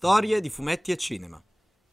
Storie di fumetti e cinema.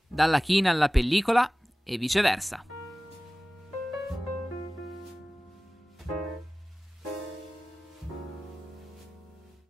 Dalla china alla pellicola e viceversa.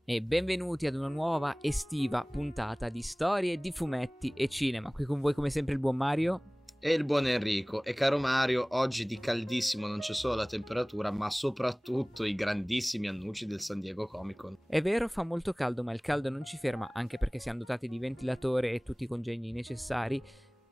E benvenuti ad una nuova estiva puntata di storie di fumetti e cinema. Qui con voi come sempre il buon Mario. E il buon Enrico. E caro Mario, oggi di caldissimo non c'è solo la temperatura, ma soprattutto i grandissimi annunci del San Diego Comic Con. È vero, fa molto caldo, ma il caldo non ci ferma, anche perché siamo dotati di ventilatore e tutti i congegni necessari.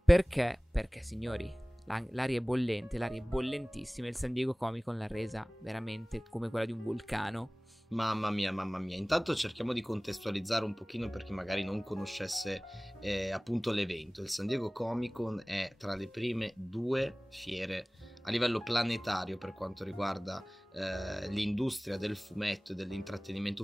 Perché? Perché, signori, l'aria è bollente, l'aria è bollentissima. Il San Diego Comic Con l'ha resa veramente come quella di un vulcano. Mamma mia, mamma mia. Intanto cerchiamo di contestualizzare un pochino per chi magari non conoscesse eh, appunto l'evento. Il San Diego Comic Con è tra le prime due fiere a livello planetario per quanto riguarda eh, l'industria del fumetto e dell'intrattenimento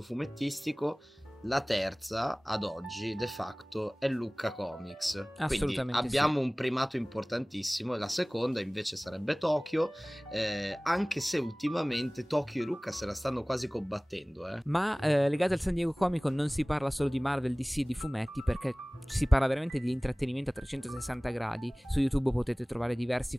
fumettistico. La terza, ad oggi, de facto, è Lucca Comics. Quindi abbiamo sì. un primato importantissimo. E la seconda, invece, sarebbe Tokyo. Eh, anche se ultimamente Tokyo e Lucca se la stanno quasi combattendo. Eh. Ma eh, legato al San Diego Comic Con non si parla solo di Marvel, DC e di fumetti, perché si parla veramente di intrattenimento a 360 gradi. Su YouTube potete trovare diversi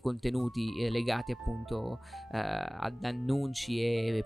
contenuti eh, legati appunto eh, ad annunci e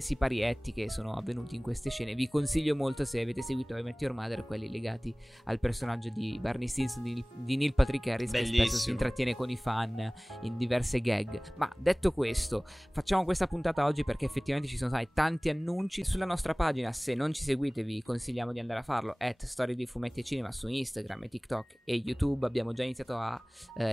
siparietti che sono avvenuti in queste scene. Vi consiglio molto se avete seguito I Met Your Mother quelli legati al personaggio di Barney Stinson di, di Neil Patrick Harris Bellissimo. che spesso si intrattiene con i fan in diverse gag. Ma detto questo, facciamo questa puntata oggi perché effettivamente ci sono stati tanti annunci sulla nostra pagina. Se non ci seguite vi consigliamo di andare a farlo at Storie di Fumetti e Cinema su Instagram e TikTok e YouTube. Abbiamo già iniziato a eh,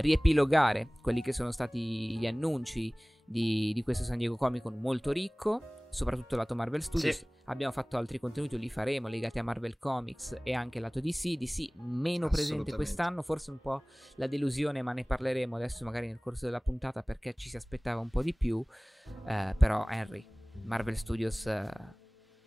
riepilogare quelli che sono stati gli annunci di, di questo San Diego Comic Con molto ricco soprattutto lato Marvel Studios. Sì. Abbiamo fatto altri contenuti, li faremo legati a Marvel Comics e anche lato DC. DC meno presente quest'anno, forse un po' la delusione, ma ne parleremo adesso magari nel corso della puntata perché ci si aspettava un po' di più. Eh, però Henry, Marvel Studios... Eh,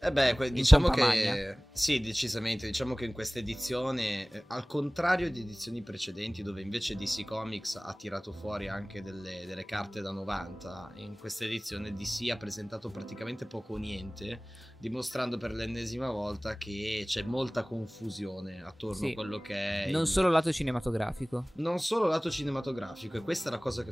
eh beh, diciamo che sì, decisamente. Diciamo che in questa edizione, eh, al contrario di edizioni precedenti, dove invece DC Comics ha tirato fuori anche delle, delle carte da 90, in questa edizione DC ha presentato praticamente poco o niente, dimostrando per l'ennesima volta che c'è molta confusione attorno Sì. a quello che è. non il- solo lato cinematografico. non solo lato cinematografico, e questa è la cosa che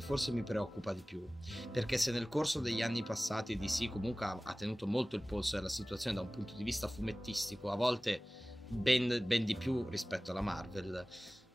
forse mi preoccupa di più. Perché se nel corso degli anni passati DC comunque ha, ha tenuto molto il polso della situazione da un punto di vista fumettistico, a volte ben, ben di più rispetto alla Marvel.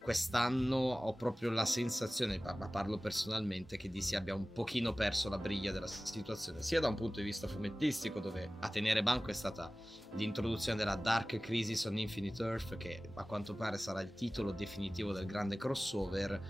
Quest'anno ho proprio la sensazione, ma parlo personalmente, che DC abbia un pochino perso la briglia della situazione, sia da un punto di vista fumettistico, dove a tenere banco è stata l'introduzione della Dark Crisis on Infinite Earth, che a quanto pare sarà il titolo definitivo del grande crossover,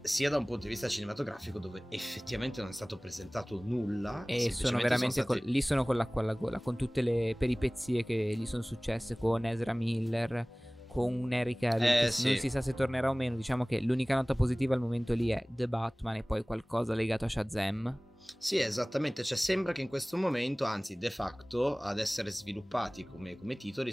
sia da un punto di vista cinematografico, dove effettivamente non è stato presentato nulla. E sono veramente stati- col- lì sono con l'acqua alla gola, con tutte le peripezie che gli sono successe con Ezra Miller, con un Eric Cavill Eh, sì. non si sa se tornerà o meno. Diciamo che l'unica nota positiva al momento lì è The Batman e poi qualcosa legato a Shazam. Sì, esattamente, cioè sembra che in questo momento, anzi de facto, ad essere sviluppati come, come titoli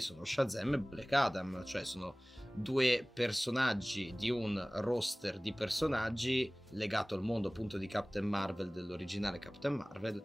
sono Shazam e Black Adam, cioè sono due personaggi di un roster di personaggi legato al mondo appunto di Captain Marvel, dell'originale Captain Marvel,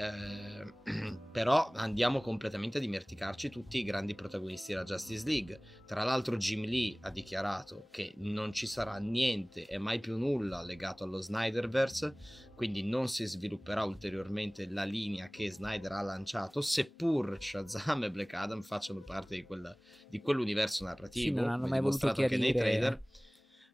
Eh, però andiamo completamente a dimenticarci tutti i grandi protagonisti della Justice League. Tra l'altro, Jim Lee ha dichiarato che non ci sarà niente e mai più nulla legato allo Snyderverse, quindi non si svilupperà ulteriormente la linea che Snyder ha lanciato, seppur Shazam e Black Adam facciano parte di, quella, di quell'universo narrativo. Sì, non hanno mai voluto dimostrato che nei chiarire- trailer.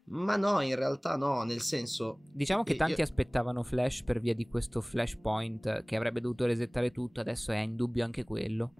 Ma no, in realtà no, nel senso Diciamo che Io- tanti aspettavano Flash per via di questo Flashpoint che avrebbe dovuto resettare tutto, adesso è in dubbio anche quello.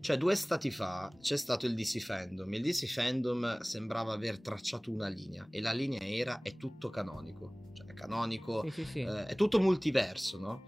Cioè, due stati fa c'è stato il DC Fandom. Il DC Fandom sembrava aver tracciato una linea e la linea era è tutto canonico. Cioè, è canonico, Sì, sì, sì. eh, è tutto multiverso, no?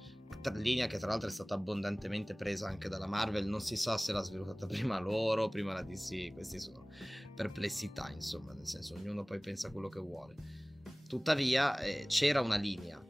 Linea che tra l'altro è stata abbondantemente presa anche dalla Marvel. Non si sa se l'ha sviluppata prima loro, prima la DC. Queste sono perplessità, insomma, nel senso, ognuno poi pensa quello che vuole. Tuttavia, eh, c'era una linea.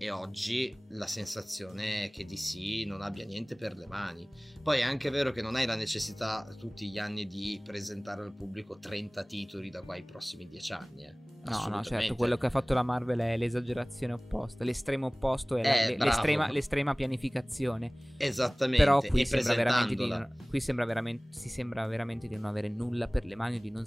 E oggi la sensazione è che DC non abbia niente per le mani. Poi è anche vero che non hai la necessità tutti gli anni di presentare al pubblico 30 titoli da qua ai prossimi 10 anni. Eh. No, no, certo, quello che ha fatto la Marvel è l'esagerazione opposta, l'estremo opposto è Eh, l'estrema, l'estrema pianificazione. Esattamente. Però qui sembra, veramente di qui sembra veramente, si sembra veramente di non avere nulla per le mani e di non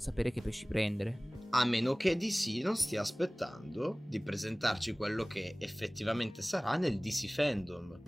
sapere che pesci prendere. A meno che DC non stia aspettando di presentarci quello che effettivamente sarà nel DC Fandom.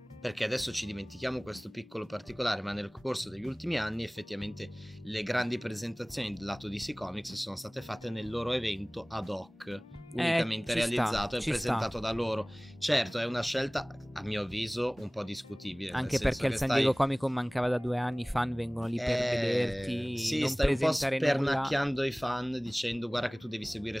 Perché adesso ci dimentichiamo questo piccolo particolare, ma nel corso degli ultimi anni effettivamente le grandi presentazioni del lato DC Comics sono state fatte nel loro evento ad hoc, unicamente ci sta, realizzato e ci presentato da loro. Certo, è una scelta, a mio avviso, un po' discutibile. Anche perché il San stai- Diego Comic Con mancava da due anni, i fan vengono lì per eh, vederti, Sì, non stai un po' presentare nulla. spernacchiando i fan dicendo guarda che tu devi seguire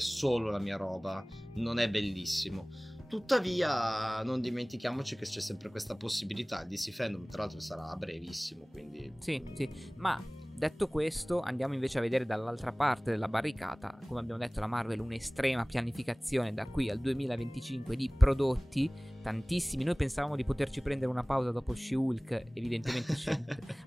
solo la mia roba, non è bellissimo. Tuttavia, non dimentichiamoci che c'è sempre questa possibilità. Il DC Fandom, tra l'altro, sarà brevissimo. Quindi, Sì, sì, ma detto questo, andiamo invece a vedere dall'altra parte della barricata. Come abbiamo detto, la Marvel un'estrema pianificazione da qui al 2025 di prodotti, tantissimi. Noi pensavamo di poterci prendere una pausa dopo She-Hulk, evidentemente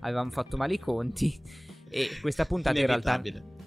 avevamo fatto male i conti. E questa puntata in realtà.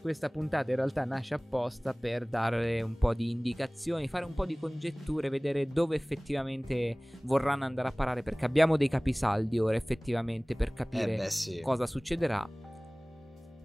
Questa puntata in realtà nasce apposta per dare un po' di indicazioni, fare un po' di congetture, vedere dove effettivamente vorranno andare a parare, perché abbiamo dei capisaldi ora effettivamente per capire Eh beh, sì. cosa succederà.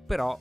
Però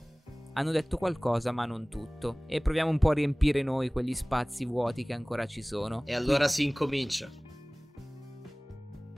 hanno detto qualcosa, ma non tutto. E proviamo un po' a riempire noi quegli spazi vuoti che ancora ci sono. E allora si incomincia.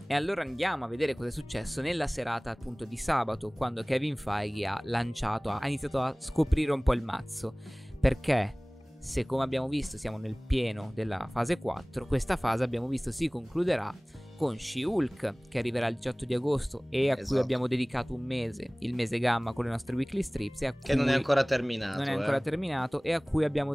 E allora andiamo a vedere cosa è successo nella serata appunto di sabato, quando Kevin Feige ha lanciato, ha iniziato a scoprire un po' il mazzo. Perché se come abbiamo visto siamo nel pieno della fase 4, questa fase abbiamo visto si concluderà con She-Hulk che arriverà il 18 di agosto e a cui Esatto. abbiamo dedicato un mese, il mese gamma con le nostre weekly strips e a Che non è cui- ancora terminato. non è ancora eh. terminato e a cui abbiamo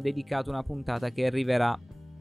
dedicato una puntata che arriverà.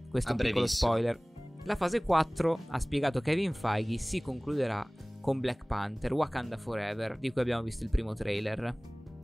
Questo A è un piccolo spoiler. La fase 4, ha spiegato Kevin Feige, si concluderà con Black Panther Wakanda Forever, di cui abbiamo visto il primo trailer.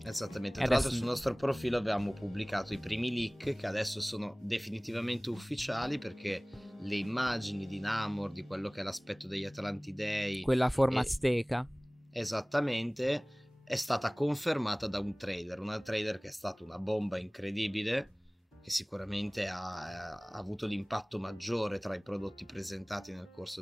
Esattamente. Tra l'altro, adesso- sul nostro profilo avevamo pubblicato i primi leak che adesso sono definitivamente ufficiali perché le immagini di Namor, di quello che è l'aspetto degli Atlantidei, Quella forma e- azteca. esattamente, è stata confermata da un trailer. Un trailer che è stato una bomba incredibile. Che sicuramente ha, ha avuto l'impatto maggiore tra i prodotti presentati nel corso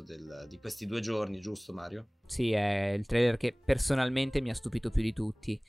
del- di questi due giorni, giusto Mario? Sì, è il trailer che personalmente mi ha stupito più di tutti.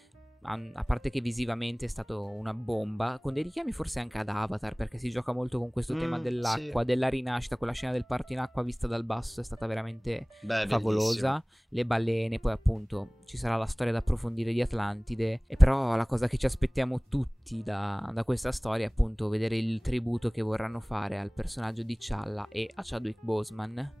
A, parte che visivamente è stato una bomba, con dei richiami forse anche ad Avatar, perché si gioca molto con questo Mm, tema dell'acqua, sì. della rinascita, quella scena del parto in acqua vista dal basso è stata veramente Beh, favolosa. Le balene, poi appunto ci sarà la storia da approfondire di Atlantide. E però la cosa che ci aspettiamo tutti da, da questa storia è appunto vedere il tributo che vorranno fare al personaggio di Challa e a Chadwick Boseman,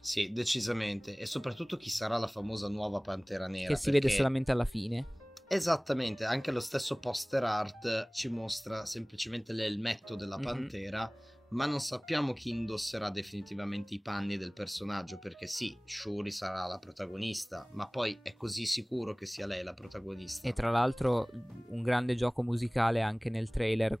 Sì, decisamente. E soprattutto chi sarà la famosa nuova Pantera Nera. che si vede perché- solamente alla fine. Esattamente, anche lo stesso poster art ci mostra semplicemente l'elmetto della Mhm. Pantera, ma non sappiamo chi indosserà definitivamente i panni del personaggio, perché sì, Shuri sarà la protagonista, ma poi è così sicuro che sia lei la protagonista. E tra l'altro un grande gioco musicale anche nel trailer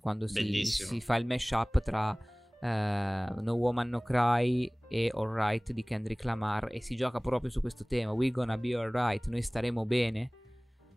quando si, si fa il mashup tra eh, No Woman No Cry e Alright di Kendrick Lamar e si gioca proprio su questo tema. We gonna be alright, noi staremo bene.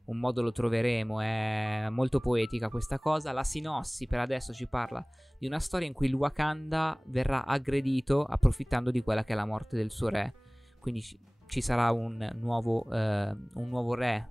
Un modo lo troveremo, è molto poetica questa cosa. La sinossi per adesso ci parla di una storia in cui il Wakanda verrà aggredito approfittando di quella che è la morte del suo re. Quindi ci- sarà un nuovo, eh, un nuovo re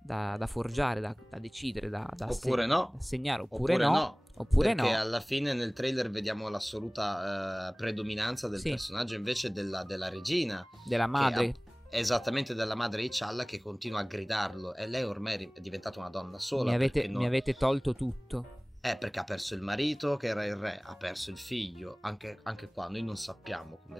da, da forgiare, da, da decidere, da, da Oppure asseg- no. da assegnare, oppure, Oppure no. no. Oppure perché no. alla fine nel trailer vediamo l'assoluta eh, predominanza del Sì. personaggio invece della, della regina. Della madre. che esattamente della madre di Challa che continua a gridarlo. E lei ormai è diventata una donna sola. Mi avete, non- mi avete tolto tutto. Eh, perché ha perso il marito che era il re, ha perso il figlio. Anche, anche qua noi non sappiamo come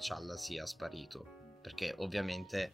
Challa sia sparito. Perché ovviamente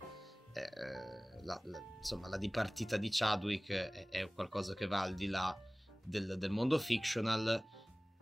eh, la, la- insomma, la dipartita di Chadwick è, è qualcosa che va al di là del, del mondo fictional.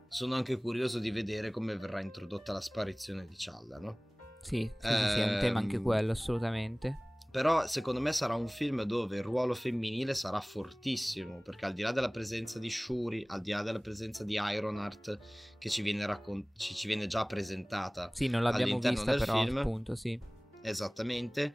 Sono anche curioso di vedere come verrà introdotta la sparizione di Challa, no? Sì, sì, sì, sì, è un tema anche Ehm, quello, assolutamente. Però secondo me sarà un film dove il ruolo femminile sarà fortissimo, perché al di là della presenza di Shuri, al di là della presenza di Ironheart che ci viene, raccon- ci, ci viene già presentata Sì, non l'abbiamo all'interno vista del però, film, appunto, sì. esattamente,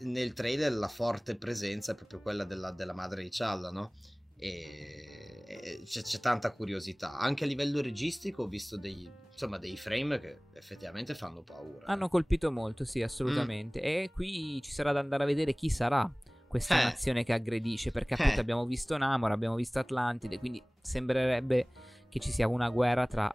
nel trailer la forte presenza è proprio quella della, della madre di Challa, no? E, e c'è, c'è tanta curiosità. Anche a livello registico ho visto dei, insomma, dei frame che effettivamente fanno paura. Hanno colpito molto, sì, assolutamente. E qui ci sarà da andare a vedere chi sarà questa Mm. Eh. nazione che aggredisce, perché appunto Eh. abbiamo visto Namor, abbiamo visto Atlantide, quindi sembrerebbe che ci sia una guerra tra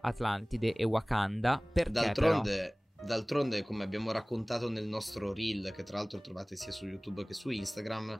Atlantide e Wakanda. Perché però? D'altronde, d'altronde, come abbiamo raccontato nel nostro reel, che tra l'altro trovate sia su YouTube che su Instagram,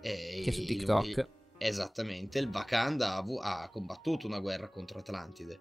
eh, Che su TikTok. il- esattamente, il Wakanda ha, ha combattuto una guerra contro Atlantide.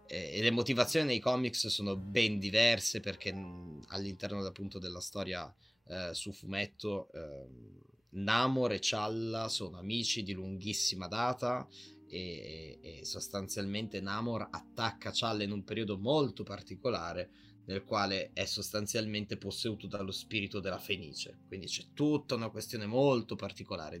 Eh, E le motivazioni nei comics sono ben diverse perché mh, all'interno appunto della storia eh, su fumetto ehm, Namor e Challa sono amici di lunghissima data e, e sostanzialmente Namor attacca Challa in un periodo molto particolare nel quale è sostanzialmente posseduto dallo spirito della Fenice. Quindi c'è tutta una questione molto particolare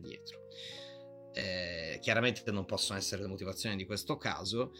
dietro. Eh, chiaramente non possono essere le motivazioni di questo caso,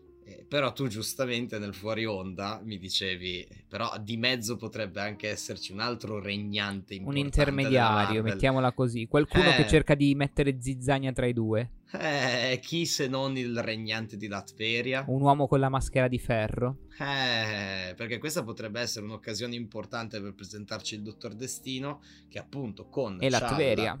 eh, però tu giustamente nel fuori onda mi dicevi, però di mezzo potrebbe anche esserci un altro regnante Un intermediario, mettiamola così. Qualcuno Eh. che cerca di mettere zizzania tra i due. Eh, chi se non il regnante di Latveria? Un uomo con la maschera di ferro. Eh, perché questa potrebbe essere un'occasione importante per presentarci il Dottor Destino, che appunto con E Challa- Latveria.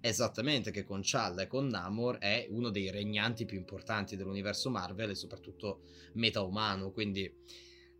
Esattamente, che con Challa e con Namor è uno dei regnanti più importanti dell'universo Marvel e soprattutto meta-umano, quindi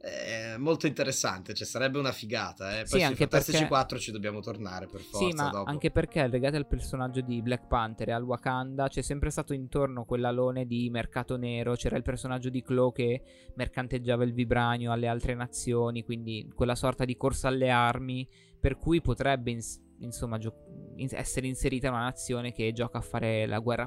è molto interessante, cioè sarebbe una figata, eh. Sì, Poi sui anche Fantastici perché- 4 ci dobbiamo tornare per forza Sì, ma dopo. anche perché legati al personaggio di Black Panther e al Wakanda c'è sempre stato intorno quell'alone di mercato nero. C'era il personaggio di Claw che mercanteggiava il vibranio alle altre nazioni, quindi quella sorta di corsa alle armi. Per cui potrebbe ins- insomma gio- in- essere inserita una nazione che gioca a fare la guerra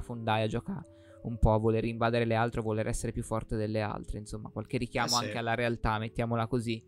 fondaia, gioca un po' a voler invadere le altre, a voler essere più forte delle altre. Insomma, qualche richiamo Eh sì. anche alla realtà, mettiamola così.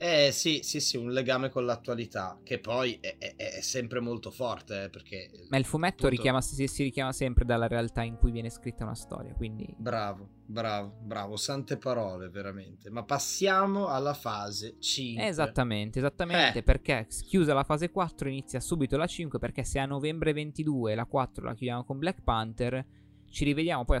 Eh sì, sì, sì, un legame con l'attualità, che poi è, è- è sempre molto forte, eh, perché... Ma il fumetto appunto- richiama, si, si richiama sempre dalla realtà in cui viene scritta una storia, quindi... Bravo, bravo, bravo, sante parole veramente. Ma passiamo alla fase 5. Esattamente, esattamente, Eh. perché chiusa la fase 4 inizia subito la 5, perché se a novembre 22 la 4 la chiudiamo con Black Panther, ci rivediamo poi a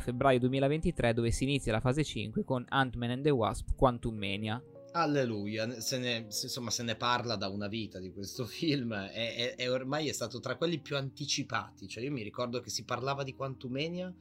febbraio 2023 dove si inizia la fase 5 con Ant-Man and the Wasp Quantum Mania. Alleluia, se ne, insomma se ne parla da una vita di questo film e, e- e ormai è stato tra quelli più anticipati, cioè io mi ricordo che si parlava di Quantumania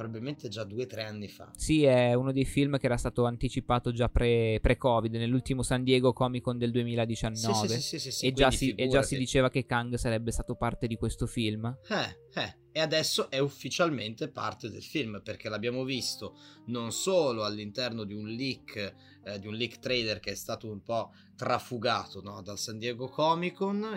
probabilmente già due o tre anni fa. Sì, è uno dei film che era stato anticipato già pre- pre-Covid, nell'ultimo San Diego Comic Con del 2019. Sì, sì, sì, sì, e, già si, e già si diceva che Kang sarebbe stato parte di questo film. Eh, eh, e adesso è ufficialmente parte del film perché l'abbiamo visto non solo all'interno di un leak, eh, di un leak trailer che è stato un po' trafugato no, dal San Diego Comic Con,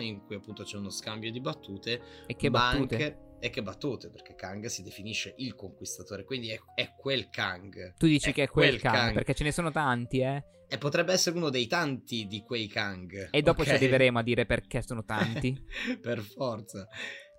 in cui appunto c'è uno scambio di battute, E che battute. anche e che battute perché Kang si definisce il conquistatore, quindi è, è quel Kang. Tu dici che è quel Kang, Kang. perché ce ne sono tanti, eh? E potrebbe essere uno dei tanti di quei Kang. E dopo ok? ci arriveremo a dire perché sono tanti. per forza.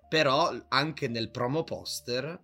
Però anche nel promo poster,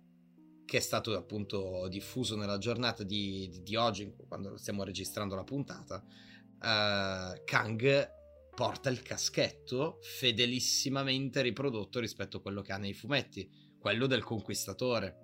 che è stato appunto diffuso nella giornata di, di- di oggi, quando stiamo registrando la puntata, eh, Kang porta il caschetto fedelissimamente riprodotto rispetto a quello che ha nei fumetti, quello del conquistatore.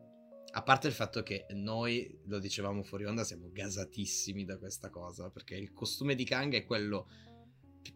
A parte il fatto che noi, lo dicevamo fuori onda, siamo gasatissimi da questa cosa, perché il costume di Kang è quello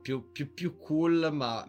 più, più, più cool, ma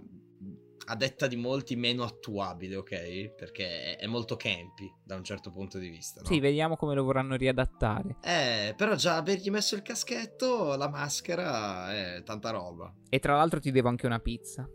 a detta di molti, meno attuabile, ok? Perché è, molto campy da un certo punto di vista. No? Sì, vediamo come lo vorranno riadattare. Eh, però già avergli messo il caschetto, la maschera, è tanta roba. E tra l'altro ti devo anche una pizza.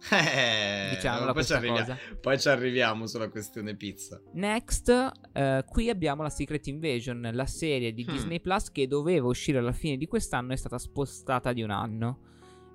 Eh, Diciamola poi, ci questa arrivia- cosa. poi ci arriviamo sulla questione pizza. Next, eh, qui abbiamo la Secret Invasion, la serie di Hmm. Disney Plus che doveva uscire alla fine di quest'anno, è stata spostata di un anno.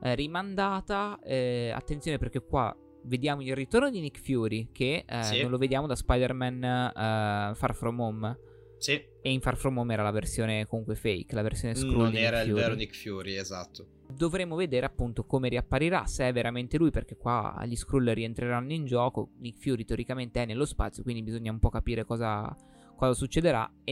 Eh, rimandata, eh, attenzione perché qua vediamo il ritorno di Nick Fury, che eh, Sì. non lo vediamo da Spider-Man eh, Far From Home. Sì, E in Far From Home era la versione comunque fake, la versione Skrull non di era il vero Nick Fury, esatto. Dovremo vedere appunto come riapparirà, se è veramente lui, perché qua gli Skrull rientreranno in gioco. Nick Fury teoricamente è nello spazio, quindi bisogna un po' capire cosa, cosa succederà. E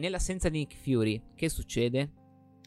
nell'assenza di Nick Fury, che succede?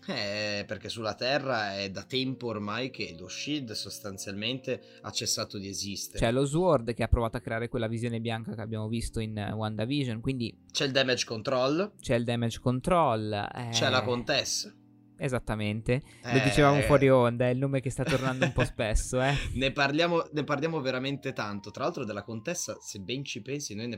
Eh, perché sulla Terra è da tempo ormai che lo Shield sostanzialmente ha cessato di esistere. C'è lo Sword che ha provato a creare quella visione bianca che abbiamo visto in eh, WandaVision, quindi C'è il damage control, c'è il damage control. eh, c'è la contessa. Esattamente, lo Eh, dicevamo fuori onda, è il nome che sta tornando un po' spesso, eh. Ne parliamo, ne parliamo veramente tanto. Tra l'altro, della contessa, se ben ci pensi, noi ne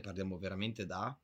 parliamo veramente da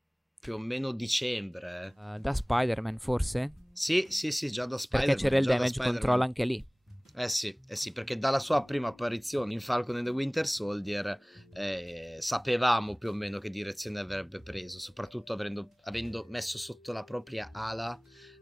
più o meno dicembre. Uh, da Spider-Man forse? Sì, sì, sì, già da Spider-Man. Perché c'era il damage control anche lì. Eh sì, eh sì, perché dalla sua prima apparizione in Falcon and the Winter Soldier eh, sapevamo più o meno che direzione avrebbe preso, soprattutto avendo, avendo messo sotto la propria ala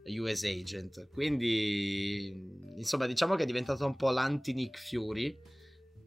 US Agent. Quindi, insomma, diciamo che è diventato un po' l'anti-Nick Fury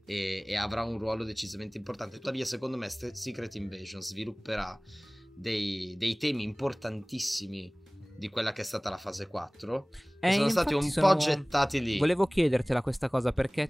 e, e avrà un ruolo decisamente importante. Tuttavia, secondo me, Secret Invasion svilupperà dei, dei temi importantissimi di quella che è stata la fase 4 che Eh, sono stati un infatti po' sono- gettati lì. Volevo chiedertela questa cosa perché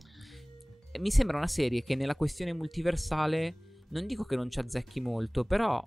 mi sembra una serie che nella questione multiversale non dico che non ci azzecchi molto, però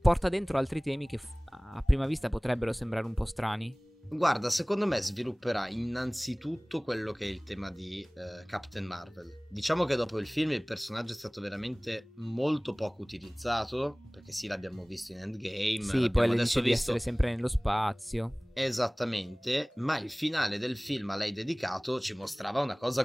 porta dentro altri temi che a prima vista potrebbero sembrare un po' strani. Guarda, secondo me svilupperà innanzitutto quello che è il tema di eh, Captain Marvel. Diciamo che dopo il film il personaggio è stato veramente molto poco utilizzato, perché sì, l'abbiamo visto in Endgame. sì, poi adesso dice di visto essere sempre nello spazio. esattamente, ma il finale del film a lei dedicato ci mostrava una cosa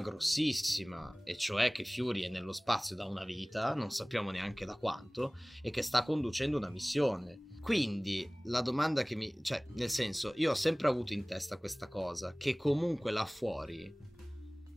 grossissima, e cioè che Fury è nello spazio da una vita, non sappiamo neanche da quanto, e che sta conducendo una missione. Quindi la domanda che mi... cioè, nel senso, io ho sempre avuto in testa questa cosa, che comunque là fuori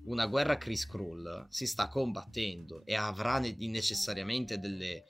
una guerra Chris Krull si sta combattendo e avrà ne- necessariamente delle,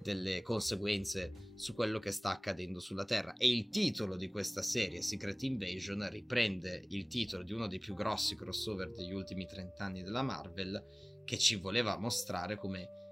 delle conseguenze su quello che sta accadendo sulla Terra. E il titolo di questa serie, Secret Invasion, riprende il titolo di uno dei più grossi crossover degli ultimi 30 anni della Marvel, che ci voleva mostrare come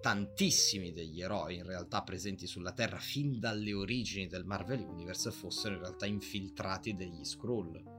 tantissimi degli eroi in realtà presenti sulla Terra fin dalle origini del Marvel Universe fossero in realtà infiltrati degli Skrull.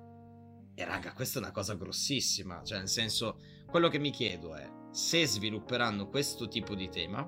E raga, questa è una cosa grossissima, cioè nel senso, quello che mi chiedo è se svilupperanno questo tipo di tema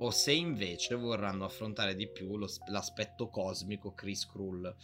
o se invece vorranno affrontare di più lo- l'aspetto cosmico Chris Krull.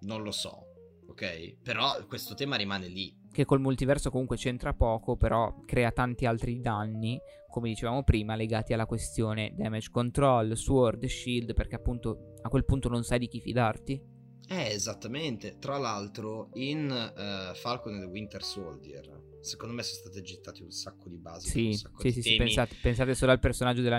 Non lo so, ok? Però questo tema rimane lì. Che col multiverso comunque c'entra poco, però crea tanti altri danni, come dicevamo prima, legati alla questione damage control, sword, shield, perché appunto a quel punto non sai di chi fidarti. Eh, esattamente. Tra l'altro, in eh, Falcon and the Winter Soldier, secondo me sono state gettate un sacco di basi. Sì, sì, sì, sì, pensate, pensate solo al personaggio della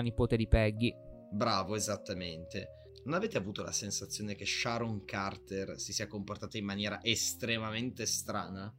nipote di Peggy. Bravo, esattamente. Non avete avuto la sensazione che Sharon Carter si sia comportata in maniera estremamente strana?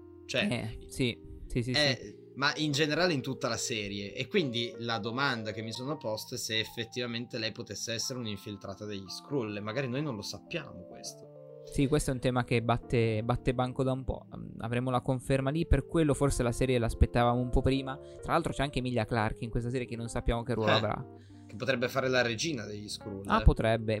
Cioè, Eh, sì, sì, sì, sì. eh, ma in generale in tutta la serie. E quindi la domanda che mi sono posto è se effettivamente lei potesse essere un'infiltrata degli Skrull. Magari noi non lo sappiamo questo. Sì, questo è un tema che batte, batte banco da un po'. Mm, Avremo la conferma lì, per quello forse la serie l'aspettavamo un po' prima. Tra l'altro c'è anche Emilia Clarke in questa serie che non sappiamo che ruolo Eh, avrà. Che potrebbe fare la regina degli Skrull. Ah, potrebbe.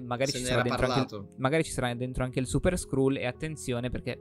Magari ci, sarà anche magari ci sarà dentro anche il Super Skrull. E attenzione perché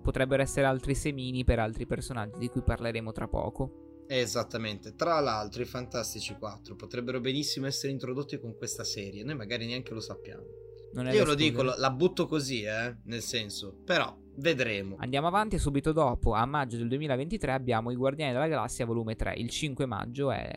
potrebbero essere altri semini per altri personaggi di cui parleremo tra poco. Esattamente. Tra l'altro, i Fantastici 4 potrebbero benissimo essere introdotti con questa serie. Noi magari neanche lo sappiamo. Io lo dico, escludere. lo- la butto così, eh. Nel senso, però, vedremo. Andiamo avanti e subito dopo, a maggio del 2023, abbiamo I Guardiani della Galassia volume 3. Il 5 maggio è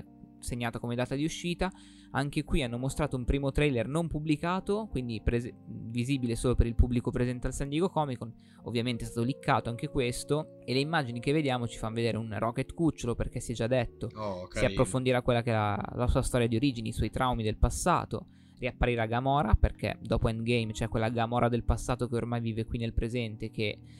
segnata come data di uscita. Anche qui hanno mostrato un primo trailer non pubblicato, quindi prese- visibile solo per il pubblico presente al San Diego Comic Con. Ovviamente è stato liccato anche questo. E le immagini che vediamo ci fanno vedere un Rocket cucciolo, perché si è già detto. Oh, si approfondirà quella che è la, la sua storia di origini, i suoi traumi del passato riapparirà Gamora perché dopo Endgame c'è quella Gamora del passato che ormai vive qui nel presente che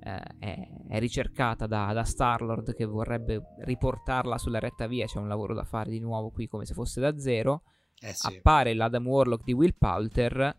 eh, è, è, ricercata da, da Star-Lord che vorrebbe riportarla sulla retta via, c'è un lavoro da fare di nuovo qui come se fosse da zero. Eh sì. Appare l'Adam Warlock di Will Poulter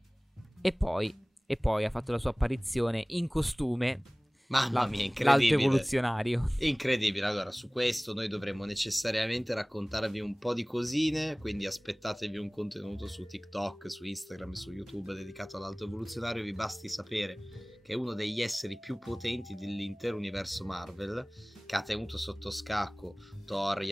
e poi, e poi ha fatto la sua apparizione in costume Mamma mia, incredibile. L'alto evoluzionario. Incredibile. Allora, su questo noi dovremmo necessariamente raccontarvi un po' di cosine, quindi aspettatevi un contenuto su TikTok, su Instagram e su YouTube dedicato all'alto evoluzionario. Vi basti sapere che è uno degli esseri più potenti dell'intero universo Marvel, che ha tenuto sotto scacco Thor, gli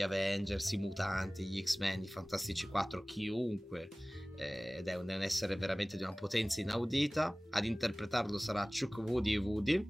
Avengers, i mutanti, gli X-Men, i Fantastici 4, chiunque eh, ed è un, essere veramente di una potenza inaudita. Ad interpretarlo sarà Chuck Woody e Woody,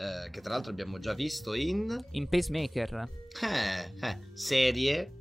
eh, che tra l'altro abbiamo già visto in... In Pacemaker. Eh, eh, serie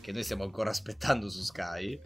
che noi stiamo ancora aspettando su Sky.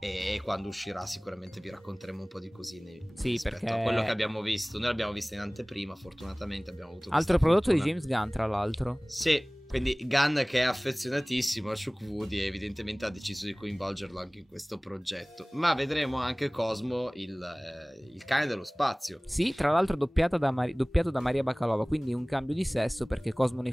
E quando uscirà sicuramente vi racconteremo un po' di cosine sì, perché... a quello che abbiamo visto. Noi l'abbiamo visto in anteprima, fortunatamente abbiamo avuto Altro prodotto fortuna. di James Gunn, tra l'altro. Sì, quindi Gunn che è affezionatissimo a Shuk Woody evidentemente ha deciso di coinvolgerlo anche in questo progetto. Ma vedremo anche Cosmo, il, eh, il cane dello spazio. Sì, tra l'altro da Mari- doppiato da Maria Bacalova, quindi un cambio di sesso perché Cosmo nei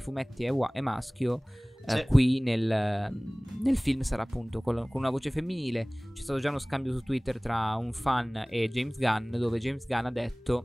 fumetti è, wa- è maschio. Eh, qui nel, nel film sarà appunto con, con una voce femminile. C'è stato già uno scambio su Twitter tra un fan e James Gunn, dove James Gunn ha detto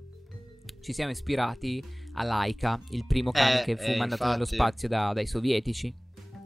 ci siamo ispirati a Laika, il primo cane Eh, che fu eh, mandato infatti. nello spazio da- dai sovietici.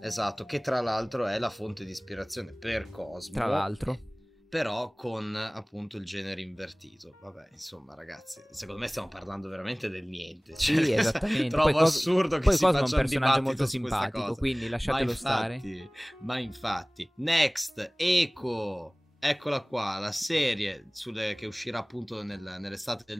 Esatto, che tra l'altro è la fonte di ispirazione per Cosmo. Tra l'altro. Però con appunto il genere invertito. Vabbè, insomma, ragazzi, secondo me stiamo parlando veramente del niente. Sì, Cioè, esattamente. Trovo Poi assurdo che poi si Cosmo è un faccia un personaggio molto simpatico, quindi lasciatelo ma stare. infatti, Ma infatti, Next, Eco, eccola qua, la serie sulle- che uscirà appunto nel- nell'estate del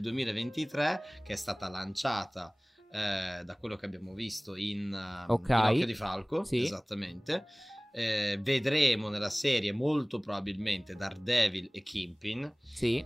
2023, che è stata lanciata eh, da quello che abbiamo visto in, uh, Ok. in Occhio di Falco, Sì. esattamente. Eh, vedremo nella serie molto probabilmente Daredevil e Kimpin Sì,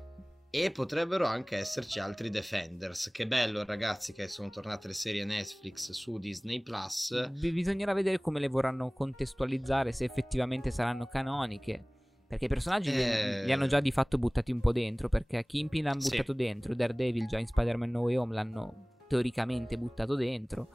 e potrebbero anche esserci altri Defenders. Che bello, ragazzi, che sono tornate le serie Netflix su Disney Plus. Bi- bisognerà vedere come le vorranno contestualizzare, se effettivamente saranno canoniche. Perché i personaggi li- Eh. li, hanno già di fatto buttati un po' dentro. Perché Kimpin l'hanno Sì. buttato dentro, Daredevil già in Spider-Man No Way Home l'hanno teoricamente buttato dentro.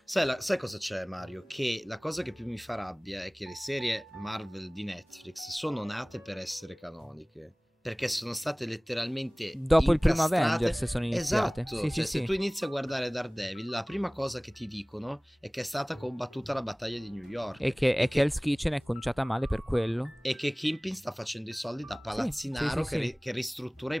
Sai, la- sai cosa c'è, Mario? Che la cosa che più mi fa rabbia è che le serie Marvel di Netflix sono nate per essere canoniche. Perché sono state letteralmente. Dopo il primo Avengers sono iniziate. Esatto, Sì, cioè, sì, se sì. tu inizi a guardare Daredevil, la prima cosa che ti dicono è che è stata combattuta la battaglia di New York. E che, e che Hell's Kitchen è conciata male per quello. e che Kimpin sta facendo i soldi da palazzinaro che, ri- che ristruttura i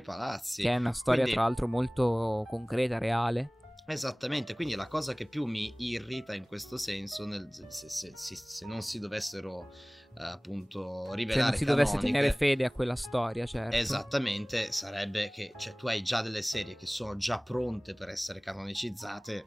palazzi. Che è una storia, Quindi- tra l'altro, molto concreta, reale. Esattamente, quindi la cosa che più mi irrita in questo senso, nel- se, se- se- se non si dovessero eh, appunto Se rivelare non si dovesse canoniche, tenere fede a quella storia, certo. Esattamente, sarebbe che cioè, tu hai già delle serie che sono già pronte per essere canonicizzate,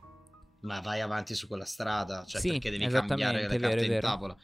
ma vai avanti su quella strada, cioè Sì, perché devi cambiare le vero, carte è in vero. tavola.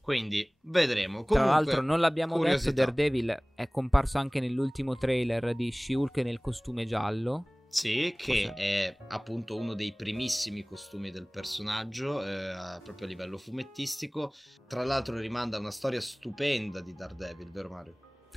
Quindi vedremo. Tra Comunque, l'altro, non l'abbiamo curiosità. detto, Daredevil è comparso anche nell'ultimo trailer di She-Hulk nel costume giallo. Sì, che Cos'è? è appunto uno dei primissimi costumi del personaggio, eh, proprio a livello fumettistico. Tra l'altro rimanda a una storia stupenda di Daredevil, vero Mario?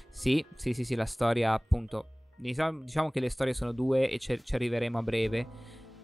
Sì, sì, sì, sì, la storia appunto. Diciamo, diciamo che le storie sono due e ci, ci arriveremo a breve.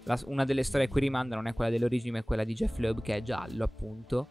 La- una delle storie a cui rimanda non è quella dell'origine, ma è quella di Jeff Loeb, che è giallo, appunto.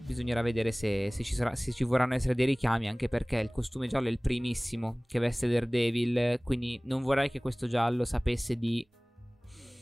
Bisognerà vedere se, se ci sarà- se ci vorranno essere dei richiami, anche perché il costume giallo è il primissimo che veste Daredevil. Quindi non vorrei che questo giallo sapesse di,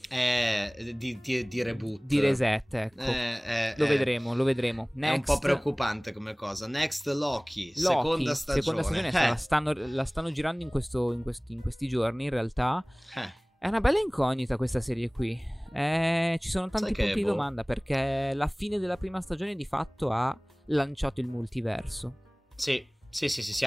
Eh, di, di, di reboot. di reset, ecco. Eh, eh, lo eh, vedremo, lo vedremo. È un Next, po' preoccupante come cosa. Next Loki, Loki, seconda stagione. seconda stagione, Eh, la, stanno, la stanno girando in, questo- in questi, in questi giorni, in realtà. eh. È una bella incognita questa serie qui. Eh, ci sono tanti Sai punti di boh. domanda perché la fine della prima stagione di fatto ha lanciato il multiverso. Sì, sì, sì, sì, si è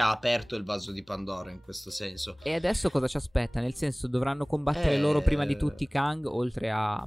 aperto il vaso di Pandora in questo senso. E adesso cosa ci aspetta? Nel senso dovranno combattere Eh, loro prima di tutti Kang, oltre, a,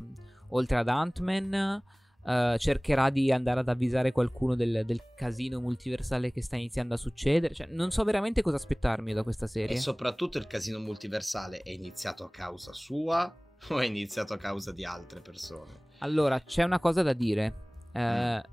oltre ad Ant-Man. Eh, cercherà di andare ad avvisare qualcuno del, del casino multiversale che sta iniziando a succedere. Cioè, non so veramente cosa aspettarmi da questa serie. E soprattutto il casino multiversale è iniziato a causa sua o è iniziato a causa di altre persone? Allora, c'è una cosa da dire. Mm. Eh,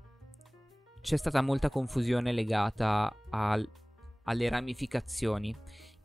C'è stata molta confusione legata al- alle ramificazioni.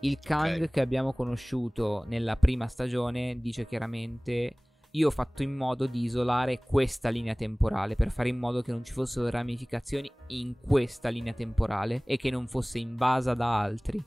Il Kang Ok. che abbiamo conosciuto nella prima stagione dice chiaramente io ho fatto in modo di isolare questa linea temporale per fare in modo che non ci fossero ramificazioni in questa linea temporale e che non fosse invasa da altri.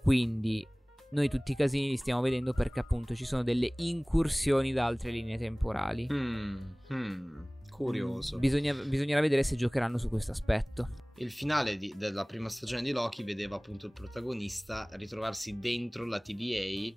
Quindi noi tutti i casini li stiamo vedendo perché appunto ci sono delle incursioni da altre linee temporali. Hmm, hmm, curioso. Mm, Bisogna- bisognerà vedere se giocheranno su questo aspetto. Il finale di- della prima stagione di Loki vedeva appunto il protagonista ritrovarsi dentro la TVA,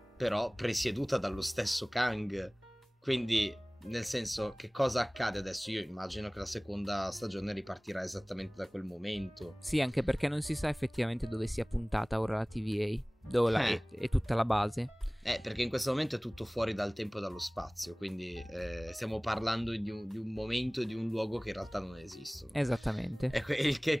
però presieduta dallo stesso Kang. Quindi, nel senso, che cosa accade adesso? Io immagino che la seconda stagione ripartirà esattamente da quel momento. Sì, anche perché non si sa effettivamente dove sia puntata ora la TVA. Dove la- Eh. è, è tutta la base. Eh, perché in questo momento è tutto fuori dal tempo e dallo spazio, quindi eh, stiamo parlando di un, di un momento e di un luogo che in realtà non esistono. Esattamente. È que- il che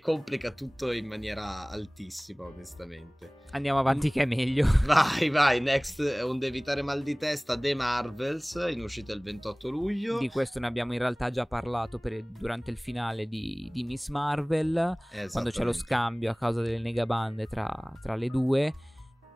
complica tutto in maniera altissima, onestamente. Andiamo avanti che è meglio. Vai, vai, next, onde evitare mal di testa, The Marvels, in uscita il 28 luglio. Di questo ne abbiamo in realtà già parlato per- durante il finale di, di Miss Marvel. Quando c'è lo scambio a causa delle negabande tra, tra le due.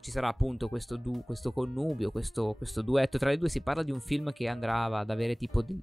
Ci sarà appunto questo, du- questo connubio, questo, questo duetto tra le due. Si parla di un film che andrà ad avere tipo de-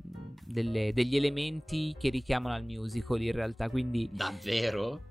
delle- degli elementi che richiamano al musical in realtà. Quindi Davvero?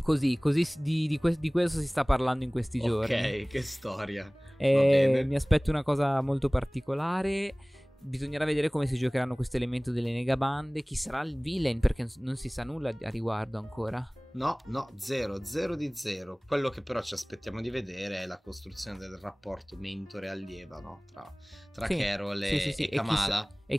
così, così di, di que- di questo si sta parlando in questi giorni. Ok, che storia. Eh, mi aspetto una cosa molto particolare. Bisognerà vedere come si giocheranno questo elemento delle negabande. Chi sarà il villain? Perché non si sa nulla a riguardo ancora. No, no, zero, zero di zero. Quello che però ci aspettiamo di vedere è la costruzione del rapporto mentore-allieva, no? Tra, tra Sì, Carol e, sì, sì, e e Kamala. E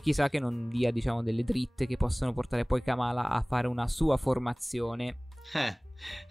chissà che non dia, diciamo, delle dritte che possono portare poi Kamala a fare una sua formazione. Eh,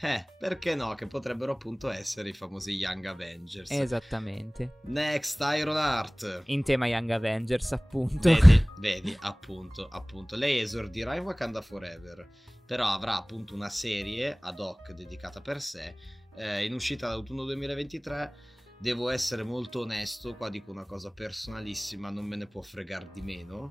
eh, perché no? Che potrebbero appunto essere i famosi Young Avengers. Esattamente. Next, Iron Heart. In tema Young Avengers, appunto. Vedi, vedi, appunto, appunto. Lei esordirà in Wakanda Forever, però avrà appunto una serie ad hoc dedicata per sé, eh, in uscita d'autunno 2023. Devo essere molto onesto, qua dico una cosa personalissima, non me ne può fregare di meno.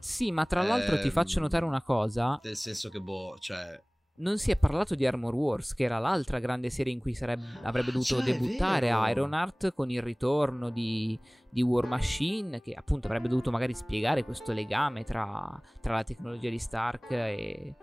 Sì, ma tra l'altro ti Ehm, faccio notare una cosa. Nel senso che, boh, cioè... Non si è parlato di Armor Wars, che era l'altra grande serie in cui sarebbe- avrebbe dovuto cioè, debuttare. Ironheart con il ritorno di, di War Machine, che appunto avrebbe dovuto magari spiegare questo legame tra, tra la tecnologia di Stark e,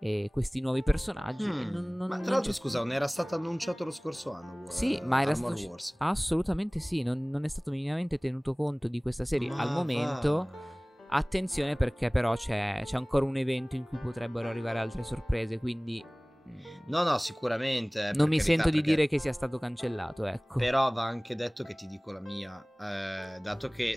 e questi nuovi personaggi. e Hmm, non- non- ma non tra l'altro, scusa, non era stato annunciato lo scorso anno? Sì, eh, ma era Armor stato- Wars. Assolutamente sì, non, non è stato minimamente tenuto conto di questa serie Ma al momento. va. Attenzione perché però c'è, c'è ancora un evento in cui potrebbero arrivare altre sorprese, quindi mm, No, no, sicuramente. eh, non per mi carità, sento di dire che sia stato cancellato, ecco. Però va anche detto che ti dico la mia, eh, dato che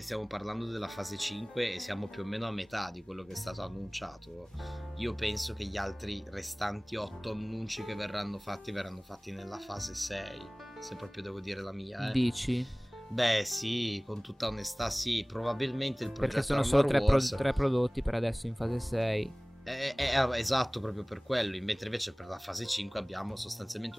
stiamo parlando della fase 5 e siamo più o meno a metà di quello che è stato annunciato, io penso che gli altri restanti 8 annunci che verranno fatti verranno fatti nella fase 6, se proprio devo dire la mia. eh. Dici? Beh sì, con tutta onestà sì, probabilmente il progetto Perché sono Armor solo tre, pro- Wars- tre prodotti per adesso in fase 6. Eh, eh, esatto, proprio per quello. Mentre invece per la fase 5 abbiamo sostanzialmente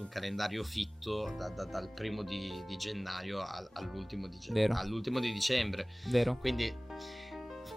un calendario fitto da- da- dal primo di, di gennaio al- all'ultimo, di gen- all'ultimo di dicembre. Vero? Quindi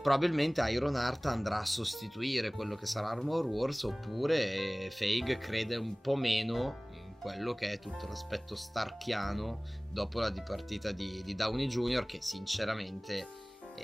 probabilmente Iron Heart andrà a sostituire quello che sarà Armor Wars oppure eh, Feig crede un po' meno quello che è tutto l'aspetto starchiano dopo la dipartita di, di Downey Jr. che sinceramente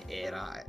era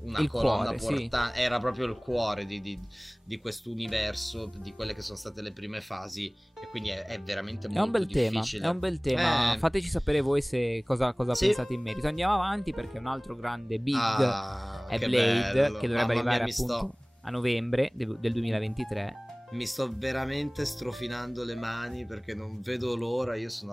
una Il colonna cuore, sì. portante, era proprio il cuore di, di, di questo universo, di quelle che sono state le prime fasi e quindi è, è veramente È molto un bel tema, difficile. è un bel tema. Eh, Fateci sapere voi se cosa, cosa Sì. pensate in merito. Andiamo avanti perché un altro grande big ah, è che Blade, bello. che dovrebbe Mamma mia, arrivare mi appunto sto- a novembre de- del 2023. Mi sto veramente strofinando le mani perché non vedo l'ora, io sono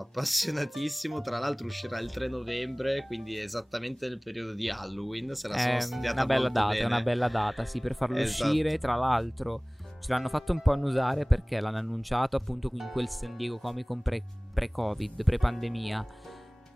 appassionatissimo, tra l'altro uscirà il 3 novembre, quindi esattamente nel periodo di Halloween, se la sono È studiata una bella data, bene. una bella data, sì, per farlo Esatto. uscire. Tra l'altro, ce l'hanno fatto un po' annusare perché l'hanno annunciato appunto in quel San Diego Comic Con pre- pre-Covid, pre-pandemia.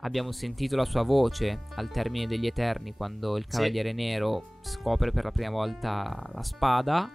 Abbiamo sentito la sua voce al termine degli Eterni quando il Sì. Cavaliere Nero scopre per la prima volta la spada.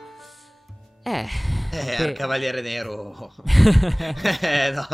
Eh, Eh, che- al Cavaliere Nero. Eh, no.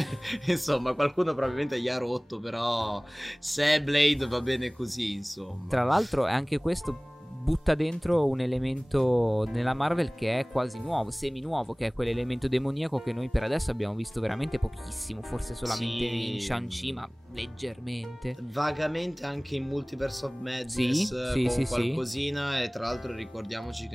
insomma, qualcuno probabilmente gli ha rotto, però se è Blade va bene così, insomma. Tra l'altro, anche questo butta dentro un elemento nella Marvel che è quasi nuovo, semi nuovo, che è quell'elemento demoniaco che noi per adesso abbiamo visto veramente pochissimo, forse solamente Sì. in Shang-Chi, ma leggermente. Vagamente anche in Multiverse of Madness Sì, eh, sì, con sì, sì. qualcosina e tra l'altro ricordiamoci che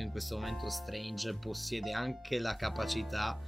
in questo momento Strange possiede anche la capacità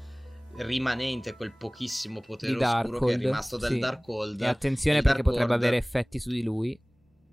rimanente quel pochissimo potere oscuro che è rimasto dal sì. Darkhold E attenzione perché potrebbe Darkhold- avere effetti su di lui.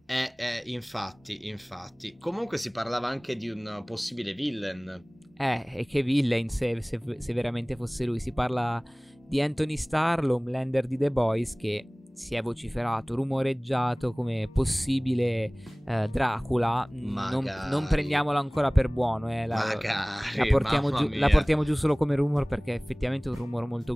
Eh, eh, infatti, infatti. Comunque si parlava anche di un possibile villain. Eh, e che villain se, se, se veramente fosse lui. Si parla di Anthony Starr, l'Homelander di The Boys, che si è vociferato, rumoreggiato come possibile eh, Dracula. Non, Magari. non prendiamolo ancora per buono, eh, la, Magari, la portiamo giù, la portiamo giù solo come rumor perché è effettivamente un rumor molto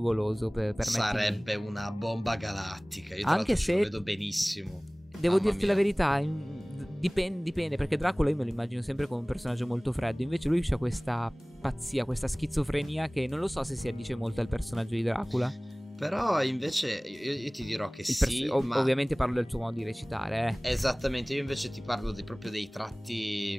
goloso. Per, permettimi- Sarebbe una bomba galattica. Io Anche ce lo se- vedo benissimo. Devo Mamma dirti mia. la verità, dipende, dipende, perché Dracula io me lo immagino sempre come un personaggio molto freddo, invece lui ha questa pazzia, questa schizofrenia che non lo so se si addice molto al personaggio di Dracula. Però invece io, io ti dirò che pers- sì, ov- ma Ovviamente parlo del suo modo di recitare, eh, esattamente, io invece ti parlo di- proprio dei tratti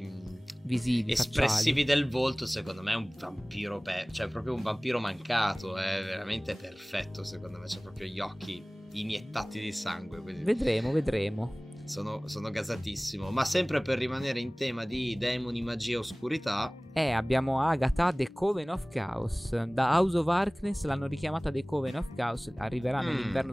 mh, visivi, espressivi del volto, secondo me è un vampiro, be- cioè proprio un vampiro mancato, è veramente perfetto, secondo me, c'ha proprio gli occhi iniettati di sangue, quindi Vedremo, vedremo. sono, sono gasatissimo. Ma sempre per rimanere in tema di demoni, magia e oscurità, Eh, abbiamo Agatha The Coven of Chaos. Da House of Harkness l'hanno richiamata The Coven of Chaos. Arriverà Mm. nell'inverno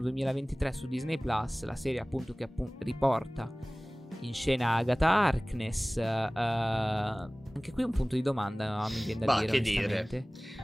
2023 su Disney Plus. La serie, appunto, che appunto riporta in scena Agatha Harkness. eh, anche qui un punto di domanda, no? mi viene da Ma dire. che dire?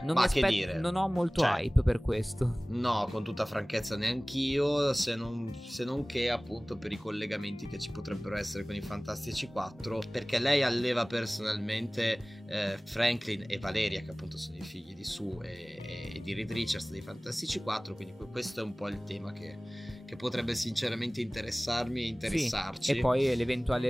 Non, Ma mi che aspet- dire? non ho molto Cioè- hype per questo. No, con tutta franchezza neanch'io, se non, se non che appunto per i collegamenti che ci potrebbero essere con i Fantastici 4, perché lei alleva personalmente eh, Franklin e Valeria, che appunto sono i figli di Sue e, e di Reed Richards dei Fantastici 4, quindi que- questo è un po' il tema che, che potrebbe sinceramente interessarmi e interessarci. Sì, e poi l'eventuale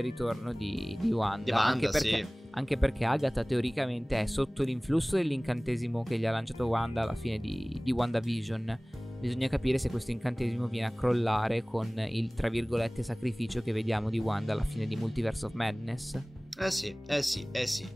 ritorno di, di Wanda. Di Wanda, anche, perché, sì. anche perché Agatha teoricamente è sotto l'influsso dell'incantesimo che gli ha lanciato Wanda alla fine di, di WandaVision. Bisogna capire se questo incantesimo viene a crollare con il tra virgolette sacrificio che vediamo di Wanda alla fine di Multiverse of Madness. Eh sì, eh sì, eh sì.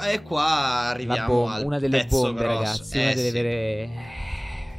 E qua arriviamo al una delle bombe, grosso. ragazzi. Eh una delle sì. vere.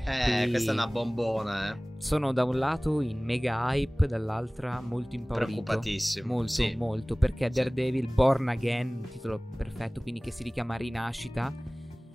Eh, Qui questa è una bombona, eh. Sono da un lato in mega hype, dall'altra molto impaurito. Preoccupatissimo. Molto, sì. molto. Perché. Daredevil Born Again, un titolo perfetto, quindi che si richiama Rinascita,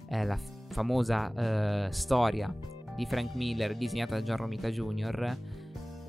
è la f- famosa eh, storia di Frank Miller disegnata da John Romita Jr.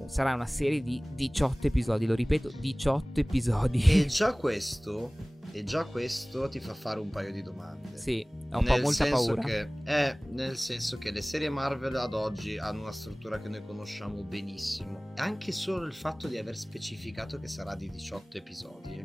Sarà una serie di 18 episodi, lo ripeto, 18 episodi. E già questo, e già questo ti fa fare un paio di domande. sì, ho un po' molta paura. Che, eh, nel senso che le serie Marvel ad oggi hanno una struttura che noi conosciamo benissimo. Anche solo il fatto di aver specificato che sarà di 18 episodi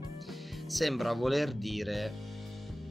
sembra voler dire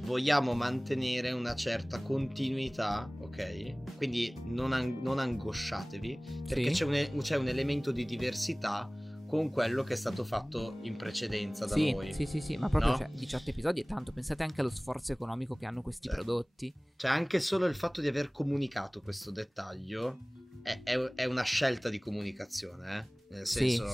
vogliamo mantenere una certa continuità, ok? Quindi non, ang- non angosciatevi, perché Sì. c'è, un, c'è un elemento di diversità con quello che è stato fatto in precedenza da Sì, noi. sì, sì, sì, ma proprio No? cioè, 18 episodi è tanto. Pensate anche allo sforzo economico che hanno questi Cioè, prodotti. Cioè, anche solo il fatto di aver comunicato questo dettaglio è, è- è una scelta di comunicazione, eh? Nel senso,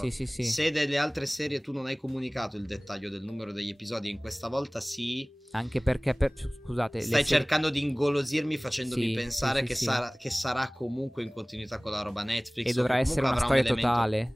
sì, sì, sì. se delle altre serie tu non hai comunicato il dettaglio del numero degli episodi, in questa volta sì, Anche perché, per, scusate, stai serie- cercando di ingolosirmi facendomi pensare che. Sarà, che sarà comunque in continuità con la roba Netflix. e dovrà essere una storia totale.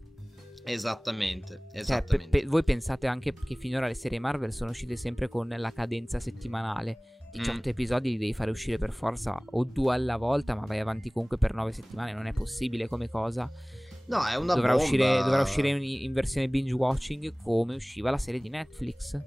Esattamente, Cioè, pe- esattamente. pe- voi pensate anche che finora le serie Marvel sono uscite sempre con la cadenza settimanale. 18 Mm. episodi li devi fare uscire per forza o due alla volta, ma vai avanti comunque per 9 settimane. Non è possibile come cosa. no, è una Dovrà bomba. uscire, dovrà uscire in, in versione binge watching come usciva la serie di Netflix.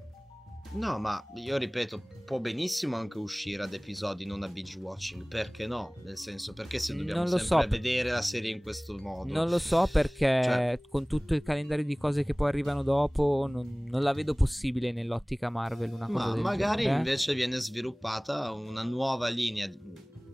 No, ma io ripeto, può benissimo anche uscire ad episodi, non a binge watching. Perché no? Nel senso, perché se dobbiamo Non lo sempre so. vedere la serie in questo modo? Non lo so perché Cioè- con tutto il calendario di cose che poi arrivano dopo non, non la vedo possibile nell'ottica Marvel una cosa Ma magari genere. eh. invece viene sviluppata una nuova linea,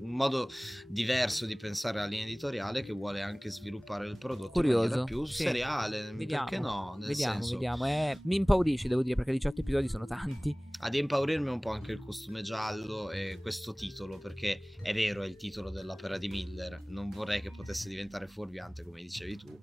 un modo diverso di pensare alla linea editoriale che vuole anche sviluppare il prodotto in Curioso. maniera più Sì. seriale. Vediamo. Perché no? Nel vediamo, senso, vediamo. Eh, mi impaurisce, devo dire, perché 18 episodi sono tanti. ad impaurirmi un po' anche il costume giallo e questo titolo, perché è vero, è il titolo dell'opera di Miller. Non vorrei che potesse diventare fuorviante, come dicevi tu,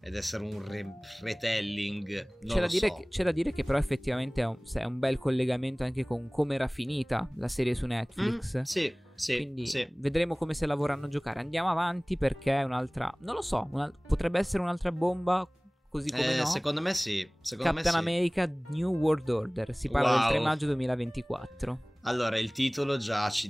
ed essere un re- retelling. C'è da, dire so. che, c'è da dire che però effettivamente è un, è un bel collegamento anche con come era finita la serie su Netflix. Mm, sì, sì, Quindi sì. vedremo come se la vorranno giocare. Andiamo avanti perché è un'altra... Non lo so, una- potrebbe essere un'altra bomba, così come Eh, no. Secondo me sì. Secondo Captain me sì. America New World Order. Si parla del 3 Wow. maggio 2024. Allora, il titolo già ci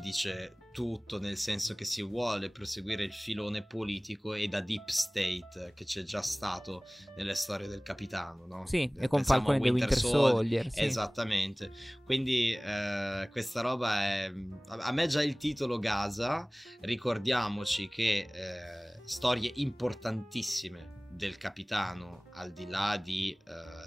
dice tutto, nel senso che si vuole proseguire il filone politico e da Deep State che c'è già stato nelle storie del capitano, no? Sì, Eh, e con pensiamo Falcon and the Winter Soldier. sì. Esattamente. Quindi eh, questa roba è... A a me già il titolo Gaza, ricordiamoci che eh, storie importantissime del capitano al di là di eh,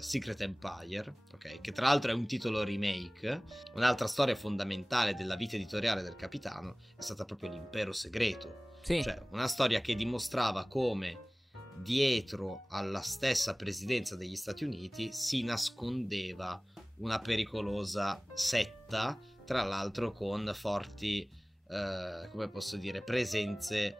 Secret Empire, ok? Che tra l'altro è un titolo remake. Un'altra storia fondamentale della vita editoriale del capitano è stata proprio l'impero segreto. Sì. Cioè, una storia che dimostrava come dietro alla stessa presidenza degli Stati Uniti si nascondeva una pericolosa setta, tra l'altro con forti, eh, come posso dire, presenze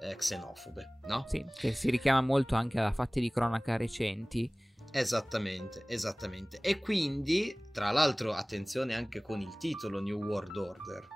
eh, xenofobe, no? Sì, che si richiama molto anche a fatti di cronaca recenti. Esattamente, esattamente. E quindi, tra l'altro, attenzione anche con il titolo New World Order,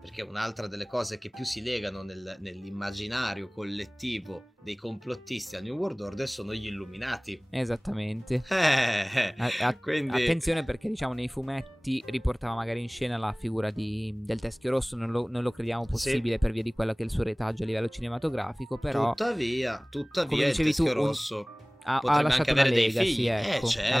perché un'altra delle cose che più si legano nel- nell'immaginario collettivo dei complottisti al New World Order sono gli illuminati. Esattamente. Eh, eh, A- a- quindi... Attenzione perché diciamo nei fumetti riportava magari in scena la figura di- del Teschio Rosso, non lo, non lo crediamo possibile per via di quello che è il suo retaggio a livello cinematografico, però Tuttavia, tuttavia il dicevi tu, teschio un- rosso ha, ha lasciato anche una legacy, figli. Eh, ecco. certo, ha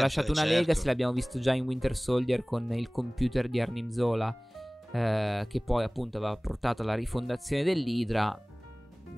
lasciato una certo. legacy, l'abbiamo visto già in Winter Soldier con il computer di Arnim Zola, eh, che poi appunto aveva portato alla rifondazione dell'Idra.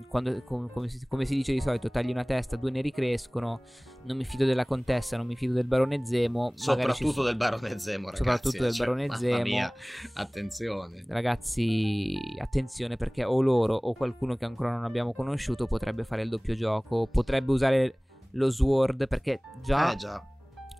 Quando, com- come, si, come si dice di solito, tagli una testa, due ne ricrescono. Non mi fido della contessa, non mi fido del barone Zemo. ci Soprattutto sono- del barone Zemo, ragazzi. Soprattutto del cioè, barone Zemo. mia, attenzione. Ragazzi, attenzione perché o loro o qualcuno che ancora non abbiamo conosciuto potrebbe fare il doppio gioco, potrebbe usare lo sword perché già Eh già.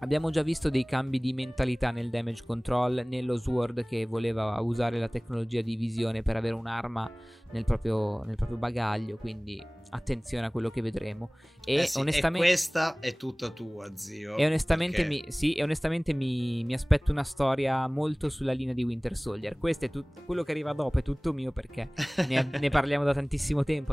Abbiamo già visto dei cambi di mentalità nel damage control, nello sword che voleva usare la tecnologia di visione per avere un'arma nel proprio, nel proprio bagaglio, quindi attenzione a quello che vedremo. E Eh sì, onestamente... e questa è tutta tua, zio. E onestamente, perché- mi, sì, e onestamente mi, mi aspetto una storia molto sulla linea di Winter Soldier. Questo è tut- quello che arriva dopo, è tutto mio perché ne, ne parliamo da tantissimo tempo.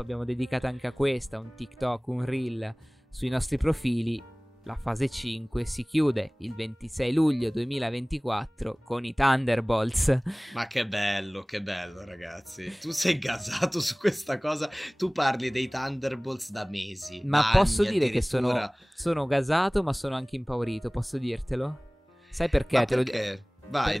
Abbiamo dedicato anche a questa un TikTok, un reel sui nostri profili. La fase 5 si chiude il 26 luglio 2024 con i Thunderbolts. Ma che bello, che bello, ragazzi. Tu sei gasato su questa cosa. Tu parli dei Thunderbolts da mesi. Ma da posso anni dire che sono, sono gasato, ma sono anche impaurito. Posso dirtelo? Sai perché? Ma Te lo perché? Vai, per-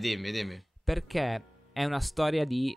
dimmi, dimmi. perché è una storia di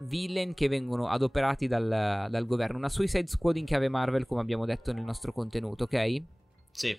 villain che vengono adoperati dal, dal governo. Una Suicide Squad in chiave Marvel, come abbiamo detto nel nostro contenuto, ok? Sì,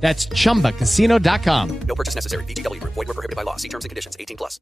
That's chumbacasino.com. No purchase necessary. VGW Group. Void were prohibited by law. See terms and conditions. 18 plus.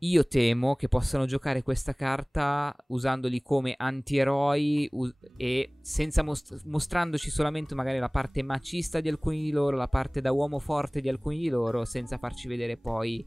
Io temo che possano giocare questa carta usandoli come antieroi us- e senza most- mostrandoci solamente magari la parte macista di alcuni di loro, la parte da uomo forte di alcuni di loro, senza farci vedere poi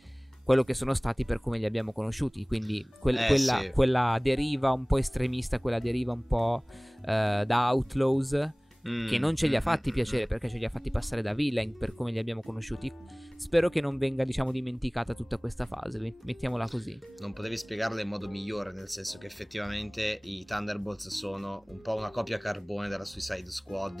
quello che sono stati per come li abbiamo conosciuti. Quindi quel- Eh, quella, sì. quella deriva un po' estremista, quella deriva un po' eh, da outlaws. Mm, Che non ce li ha mm, fatti mm, piacere mm. perché ce li ha fatti passare da villain per come li abbiamo conosciuti. Spero che non venga, diciamo, dimenticata tutta questa fase. met- Mettiamola così. non potevi spiegarla in modo migliore, nel senso che effettivamente i Thunderbolts sono un po' una copia carbone della Suicide Squad,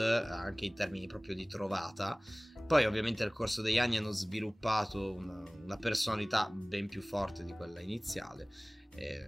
anche in termini proprio di trovata. Poi ovviamente nel corso degli anni hanno sviluppato una, una personalità ben più forte di quella iniziale. Eh,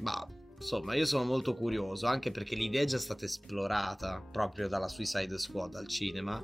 ma insomma, io sono molto curioso, anche perché l'idea è già stata esplorata proprio dalla Suicide Squad al cinema.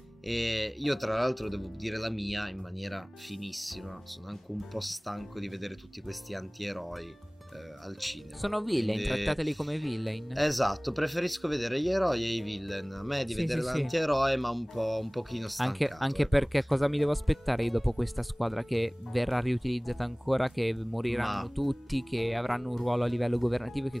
E io, tra l'altro, devo dire la mia in maniera finissima. Sono anche un po' stanco di vedere tutti questi antieroi eh, al cinema. Sono villain, Quindi- trattateli come villain. Esatto, preferisco vedere gli eroi e i villain. A me di Sì, vedere sì, sì. l'antieroe, ma un po' un pochino Anche, stancato. anche ecco. perché cosa mi devo aspettare io dopo questa squadra che verrà riutilizzata ancora, che moriranno Ma- tutti, che avranno un ruolo a livello governativo e che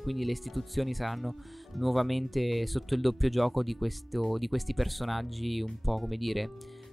quindi le istituzioni saranno nuovamente sotto il doppio gioco di, questo- di questi personaggi un po' come dire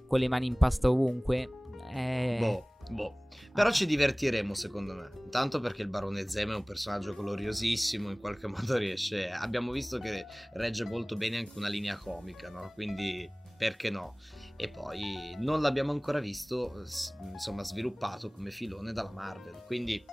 con le mani in pasta ovunque. Eh, Boh, boh. Però ci divertiremo secondo me. Intanto perché il barone Zemo è un personaggio gloriosissimo, in qualche modo riesce... Abbiamo visto che regge molto bene anche una linea comica, no? Quindi perché no? E poi non l'abbiamo ancora visto, insomma, sviluppato come filone dalla Marvel. Quindi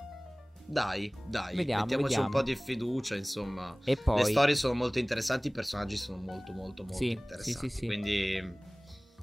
dai, dai, Vediamo, mettiamoci vediamo. un po' di fiducia, insomma. E poi... Le storie sono molto interessanti, i personaggi sono molto molto molto Sì, interessanti. sì, sì, sì. Quindi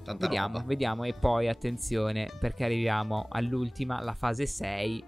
tanta Vediamo, roba. vediamo. E poi attenzione perché arriviamo all'ultima, la fase 6.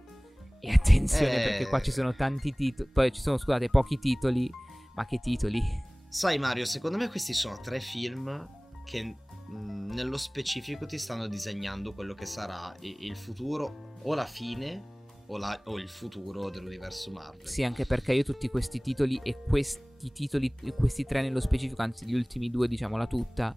E attenzione Eh. perché qua ci sono tanti titoli. Poi ci sono, scusate, pochi titoli. Ma che titoli? Sai Mario, secondo me questi sono tre film che mh, nello specifico ti stanno disegnando quello che sarà il futuro o la fine o, la- o il futuro dell'universo Marvel. Sì, anche perché io tutti questi titoli e questi titoli, questi tre nello specifico, anzi gli ultimi due, diciamola tutta,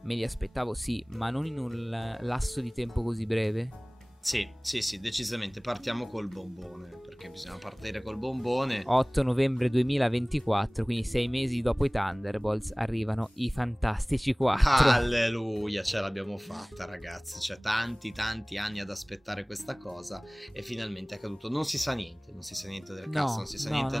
me li aspettavo sì, ma non in un lasso di tempo così breve. Sì, sì, sì, decisamente partiamo col bombone, perché bisogna partire col bombone. 8 novembre 2024, quindi sei mesi dopo i Thunderbolts, arrivano i Fantastici 4. Alleluia, ce l'abbiamo fatta ragazzi, c'è tanti tanti anni ad aspettare questa cosa e finalmente è accaduto. Non si sa niente, non si sa niente del No, cast, non si sa no, niente no.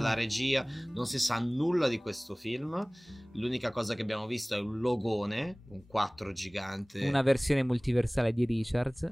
della regia, non si sa nulla di questo film. L'unica cosa che abbiamo visto è un logone, un 4 gigante. Una versione multiversale di Richards.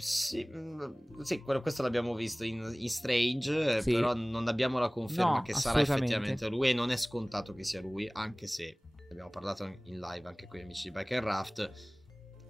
Sì, mm, sì, quello- questo l'abbiamo visto in, in Strange, eh, Sì. però non abbiamo la conferma No, che sarà effettivamente lui e non è scontato che sia lui, anche se abbiamo parlato in live anche con gli amici di Bike and Raft.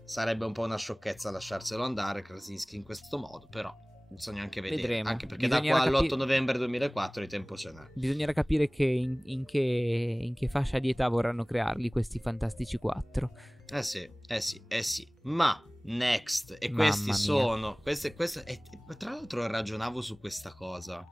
Sarebbe un po' una sciocchezza lasciarselo andare Krasinski in questo modo, però bisogna anche vedere. Vedremo. Anche perché da Bisognerà qua all'8 capi- novembre 2004 il tempo ce n'è. Bisognerà capire che in, in che, in che fascia di età vorranno crearli questi Fantastici 4. Eh sì, eh sì, eh sì. Ma next, e Mamma questi mia. sono. Queste, queste, e- tra l'altro ragionavo su questa cosa.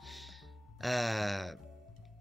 Eh,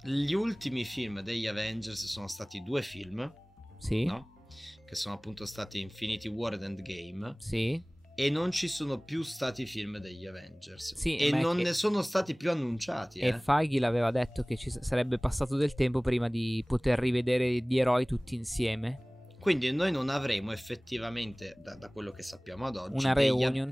gli ultimi film degli Avengers sono stati due film, Sì? no? Che sono appunto stati Infinity War ed Endgame. Sì? E non ci sono più stati film degli Avengers. Sì, e non che- ne sono stati più annunciati. E eh. Feige l'aveva detto che ci sarebbe passato del tempo prima di poter rivedere gli eroi tutti insieme. Quindi noi non avremo effettivamente, da, da quello che sappiamo ad oggi, Una degli- reunion,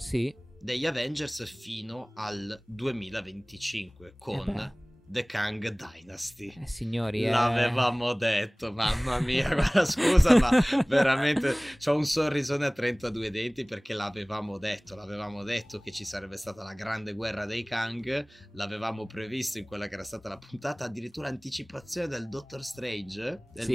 sì. degli Avengers fino al 2025 con Eh beh. The Kang Dynasty. Eh, signori, eh. L'avevamo detto, mamma mia, guarda, scusa, ma veramente c'ho un sorrisone a 32 denti perché l'avevamo detto, l'avevamo detto che ci sarebbe stata la grande guerra dei Kang, l'avevamo previsto in quella che era stata la puntata, addirittura anticipazione del Doctor Strange, del Sì,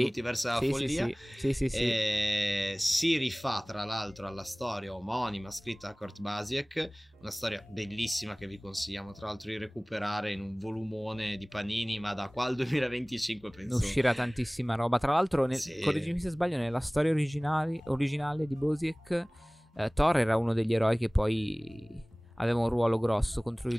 multiverso della sì, follia. sì, sì, sì, sì. E si rifà tra l'altro alla storia omonima scritta da Kurt Basiek, una storia bellissima che vi consigliamo tra l'altro di recuperare in un volumone di Panini, ma da qua al 2025 Ne penso. uscirà tantissima roba. Tra l'altro, nel- Sì. correggimi se sbaglio, nella storia originale di Bosiek, eh, Thor era uno degli eroi che poi aveva un ruolo grosso contro di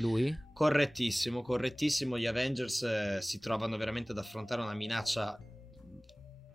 lui. Correttissimo, correttissimo. Gli Avengers eh, si trovano veramente ad affrontare una minaccia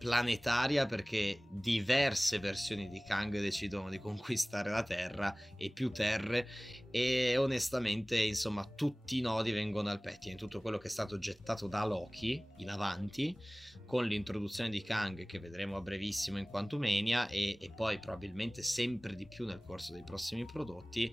planetaria perché diverse versioni di Kang decidono di conquistare la Terra e più terre e onestamente insomma tutti i nodi vengono al pettine. Tutto quello che è stato gettato da Loki in avanti con l'introduzione di Kang che vedremo a brevissimo in Quantumania e, e poi probabilmente sempre di più nel corso dei prossimi prodotti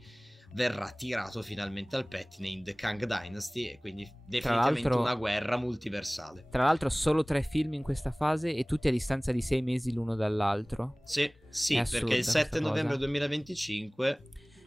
verrà tirato finalmente al pettine in The Kang Dynasty e quindi definitivamente una guerra multiversale. Tra l'altro, solo tre film in questa fase e tutti a distanza di sei mesi l'uno dall'altro. Sì, sì, perché il 7 questa novembre cosa. 2025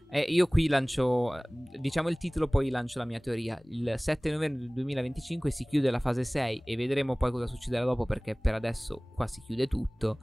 Eh, io qui lancio, diciamo il titolo, poi lancio la mia teoria. Il 7 novembre del 2025 si chiude la fase 6 e vedremo poi cosa succederà dopo perché per adesso qua si chiude tutto.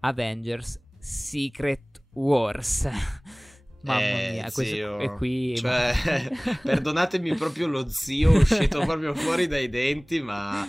Avengers Secret Wars. Mamma Eh, mia, questo è qui. Cioè, perdonatemi proprio lo zio uscito proprio fuori dai denti, ma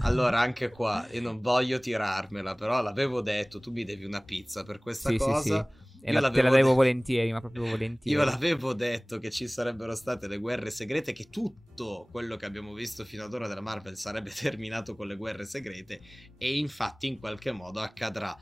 allora anche qua io non voglio tirarmela, però l'avevo detto, tu mi devi una pizza per questa Sì, sì, cosa. sì. E Io la- te l'avevo la devo de- volentieri, ma proprio volentieri. Io l'avevo detto che ci sarebbero state le guerre segrete, che tutto quello che abbiamo visto fino ad ora della Marvel sarebbe terminato con le guerre segrete e infatti in qualche modo accadrà.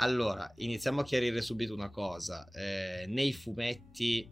Allora, iniziamo a chiarire subito una cosa. Eh, nei fumetti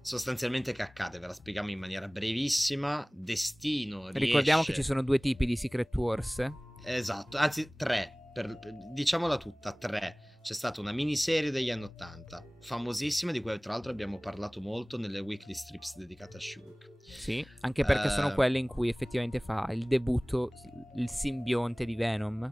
sostanzialmente che accade? Ve la spieghiamo in maniera brevissima. Destino Ricordiamo riesce- che ci sono due tipi di Secret Wars. Esatto, anzi tre, per- per- diciamola tutta, tre. C'è stata una miniserie degli anni 80, famosissima, di cui tra l'altro abbiamo parlato molto nelle weekly strips dedicate a Shulk. Sì, anche perché Eh. sono quelle in cui effettivamente fa il debutto il simbionte di Venom.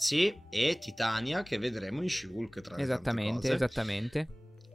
Sì, e Titania che vedremo in Shulk tra Esattamente, cose. esattamente.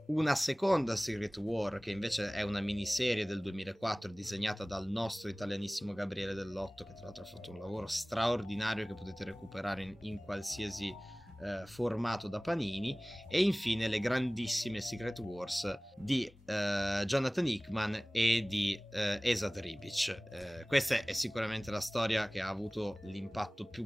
Una seconda Secret War che invece è una miniserie del 2004 disegnata dal nostro italianissimo Gabriele Dell'Otto che tra l'altro ha fatto un lavoro straordinario che potete recuperare in, in qualsiasi eh, formato da Panini e infine le grandissime Secret Wars di eh, Jonathan Hickman e di eh, Esad Ribic. Eh, questa è sicuramente la storia che ha avuto l'impatto più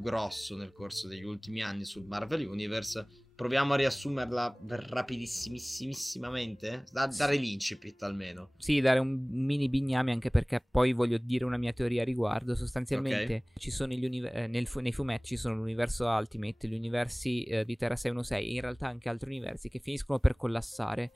grosso nel corso degli ultimi anni sul Marvel Universe Proviamo a riassumerla rapidissimamente. Da, dare l'incipit almeno. Sì, dare un mini bignami anche perché poi voglio dire una mia teoria a riguardo. Sostanzialmente ci sono gli univer- eh, nel nei fumetti ci sono l'universo Ultimate, gli universi eh, di Terra 616 e in realtà anche altri universi che finiscono per collassare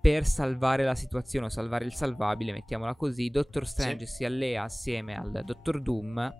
per salvare la situazione o salvare il salvabile, mettiamola così. Doctor Strange si allea assieme al Dottor Doom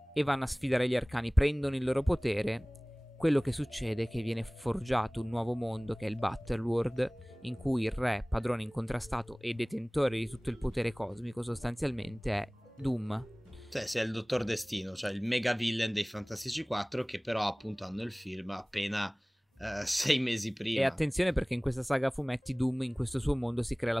e vanno a sfidare gli arcani, prendono il loro potere quello che succede è che viene forgiato un nuovo mondo che è il Battleworld, in cui il re, padrone incontrastato e detentore di tutto il potere cosmico, sostanzialmente è Doom. Cioè, sei il dottor Destino, cioè il mega villain dei Fantastici 4, che però appunto hanno il film appena eh, sei mesi prima. E attenzione perché in questa saga fumetti Doom, in questo suo mondo, si crea la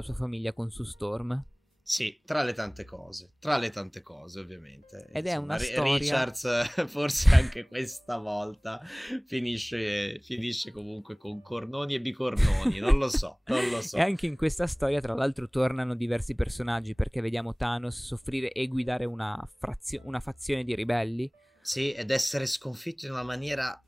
sua famiglia con Sue Storm. Sì, tra le tante cose, tra le tante cose ovviamente. Ed è una Ri- storia- Richards forse anche questa volta finisce, finisce comunque con cornoni e bicornoni, non lo so, non lo so. E anche in questa storia, tra l'altro, tornano diversi personaggi perché vediamo Thanos soffrire e guidare una, frazio- una fazione di ribelli. Sì, ed essere sconfitto in una maniera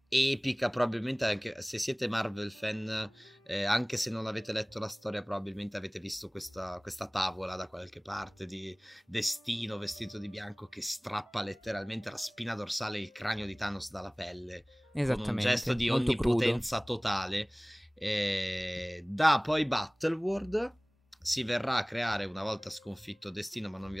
epica, probabilmente anche se siete Marvel fan, eh, anche se non avete letto la storia, probabilmente avete visto questa, questa tavola da qualche parte di Destino vestito di bianco che strappa letteralmente la spina dorsale e il cranio di Thanos dalla pelle. Con un Esattamente. gesto di molto crudo. onnipotenza totale. Eh, da poi Battleworld si verrà a creare, una volta sconfitto Destino, ma non vi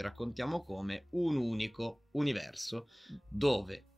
raccontiamo come, un unico universo dove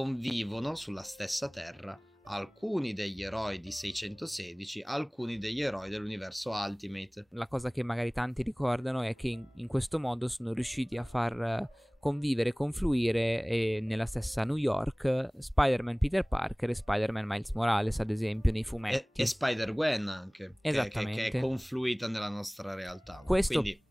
convivono sulla stessa terra alcuni degli eroi di 616, alcuni degli eroi dell'universo Ultimate. La cosa che magari tanti ricordano è che in, in questo modo sono riusciti a far eh, convivere, confluire eh, nella stessa New York Spider-Man Peter Parker e Spider-Man Miles Morales, ad esempio, nei E, fumetti. e Spider-Gwen anche, che- Esattamente. che, che è confluita nella nostra realtà. Questo- Quindi,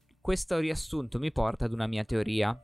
Questo riassunto mi porta ad una mia teoria.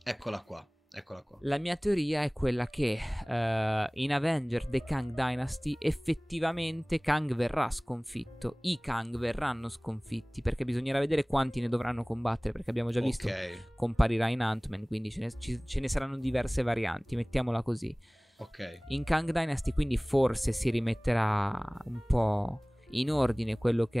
eccola qua, eccola qua. La mia teoria è quella che eh, in Avenger The Kang Dynasty effettivamente Kang verrà sconfitto. I Kang verranno sconfitti perché bisognerà vedere quanti ne dovranno combattere perché abbiamo già visto Ok, comparirà in Ant-Man, quindi ce ne, ci- ce ne saranno diverse varianti, mettiamola così. ok. In Kang Dynasty quindi forse si rimetterà un po' in ordine quello che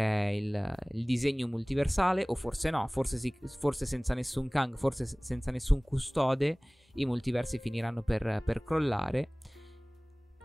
è il, il disegno multiversale o forse no, forse, si- forse senza nessun Kang, forse se- senza nessun custode i multiversi finiranno per, per crollare.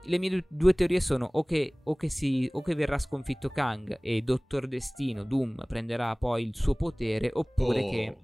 Le mie du- due teorie sono o che, o, che si, o che verrà sconfitto Kang e Dottor Destino, Doom, prenderà poi il suo potere, oppure Oh. che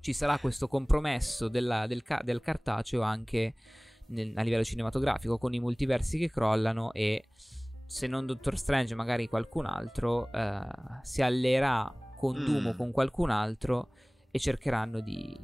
ci sarà questo compromesso della- del, ca- del cartaceo anche nel- a livello cinematografico con i multiversi che crollano e se non Doctor Strange magari qualcun altro eh, si alleerà con Mm. Doom o con qualcun altro e cercheranno di,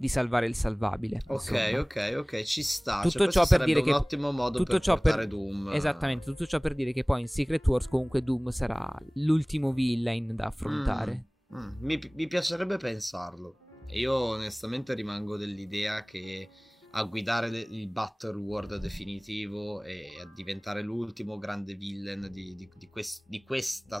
di salvare il salvabile. Ok, insomma. ok, ok, ci sta. Tutto Cioè, ciò per dire che un ottimo modo tutto per ciò per- Doom. Esattamente, tutto ciò per dire che poi in Secret Wars comunque Doom sarà l'ultimo villain da affrontare. Mm, mm, Mi, mi piacerebbe pensarlo. E io onestamente rimango dell'idea che a guidare le- il Battle World definitivo e a diventare l'ultimo grande villain di, di- di quest- di questa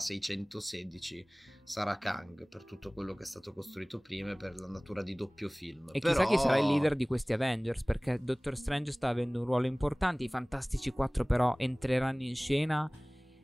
616 sarà Kang per tutto quello che è stato costruito prima e per la natura di doppio film. E Però- chissà chi sarà il leader di questi Avengers, perché Doctor Strange sta avendo un ruolo importante, i Fantastici 4 però entreranno in scena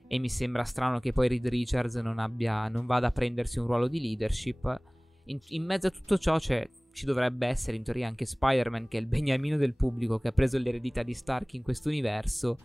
e mi sembra strano che poi Reed Richards non, abbia, non vada a prendersi un ruolo di leadership. In, in mezzo a tutto ciò c'è, ci dovrebbe essere in teoria anche Spider-Man, che è il beniamino del pubblico, che ha preso l'eredità di Stark in questo universo,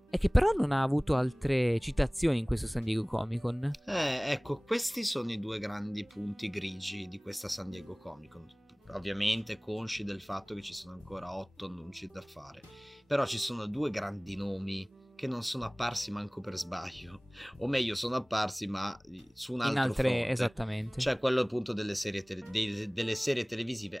e che però non ha avuto altre citazioni in questo San Diego Comic Con. Eh, ecco, questi sono i due grandi punti grigi di questa San Diego Comic Con. Ovviamente consci del fatto che ci sono ancora otto annunci da fare. Però ci sono due grandi nomi che non sono apparsi manco per sbaglio. O meglio, sono apparsi ma su un altro in altre, fronte. esattamente. Cioè quello appunto delle serie, tele- dei- delle serie televisive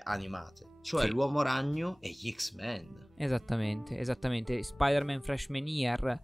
animate. Cioè Sì. l'Uomo Ragno e gli X-Men. Esattamente, esattamente. Spider-Man Freshman Year,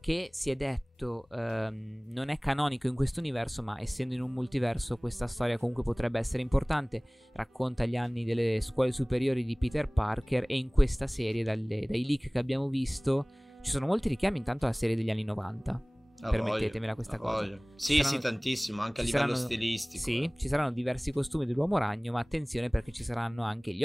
che si è detto ehm, non è canonico in questo universo, ma essendo in un multiverso, questa storia comunque potrebbe essere importante. Racconta gli anni delle scuole superiori di Peter Parker. E in questa serie, dalle- dai leak che abbiamo visto, ci sono molti richiami intanto alla serie degli anni 90. Ha Permettetemela questa cosa. voglia. Sì, Saranno- sì, tantissimo, anche a livello saranno- stilistico. Sì, eh. ci saranno diversi costumi dell'uomo ragno, ma attenzione perché ci saranno anche gli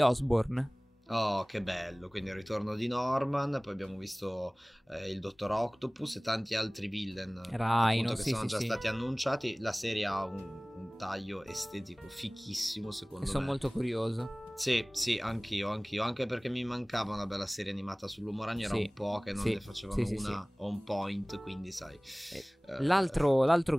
Osborn. Oh, che bello! Quindi il ritorno di Norman, poi abbiamo visto eh, il Dottor Octopus e tanti altri villain Rhino, appunto, che sì, sono sì, già sì. stati annunciati. La serie ha un, un taglio estetico fichissimo, secondo E me. sono molto curioso. Sì, sì, anch'io, anch'io, anche perché mi mancava una bella serie animata sull'uomo ragno, era Sì, un po' che non sì, ne facevano sì, una on point, quindi sai. eh, L'altro, l'altro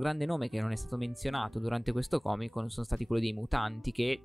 grande nome che non è stato menzionato durante questo Comic Con sono stati quelli dei mutanti che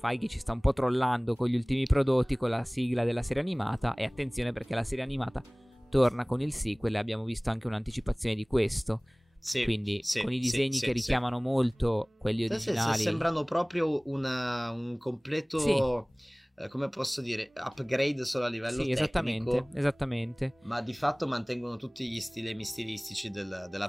Feige ci sta un po' trollando con gli ultimi prodotti, con la sigla della serie animata e attenzione perché la serie animata torna con il sequel e abbiamo visto anche un'anticipazione di questo. Sì, Quindi sì, con i disegni sì, che sì. richiamano molto quelli originali. sembrano proprio una- un completo, Sì. Eh, come posso dire, upgrade solo a livello Sì, esattamente, tecnico, esattamente. ma di fatto mantengono tutti gli stilemi stilistici del- della E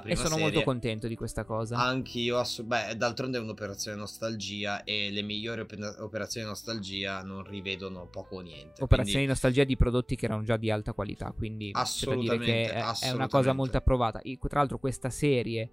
prima sono serie. molto contento di questa cosa. Anch'io, assu- beh, d'altronde è un'operazione nostalgia e le migliori ope- operazioni nostalgia non rivedono poco o niente. Operazioni quindi- di nostalgia di prodotti che erano già di alta qualità, quindi da dire Assolutamente, che è- è, una assolutamente. cosa molto approvata. E, tra l'altro questa serie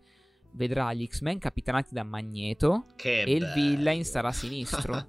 vedrà gli X-Men capitanati da Magneto Che e il bello. villain sarà a sinistro.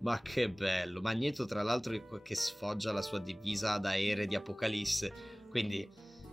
Ma che bello. Magneto, tra l'altro, che sfoggia la sua divisa da aerei di Apocalisse. Quindi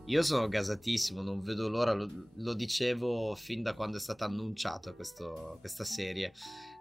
io sono gasatissimo, non vedo l'ora. Lo, lo dicevo fin da quando è stata annunciata questa serie.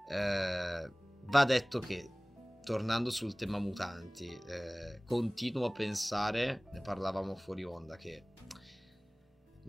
Eh, va detto che. Tornando sul tema mutanti, eh, continuo a pensare, ne parlavamo fuori onda, che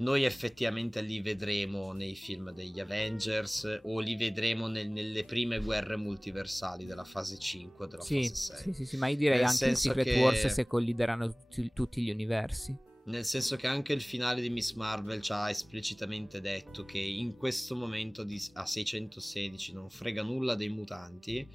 noi effettivamente li vedremo nei film degli Avengers o li vedremo nel- nelle prime guerre multiversali della fase 5 della sì, fase 6. sì, sì, sì, ma io direi Nel anche in Secret che- Wars se collideranno tutti, tutti gli universi. Nel senso che anche il finale di Miss Marvel ci ha esplicitamente detto che in questo momento di- a 616 non frega nulla dei mutanti.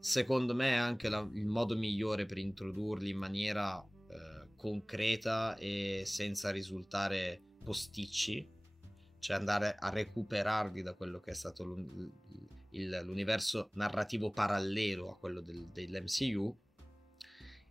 Secondo me è anche la- il modo migliore per introdurli in maniera eh, concreta e senza risultare posticci, cioè andare a recuperarli da quello che è stato l'un- il- l'universo narrativo parallelo a quello del- dell'MCU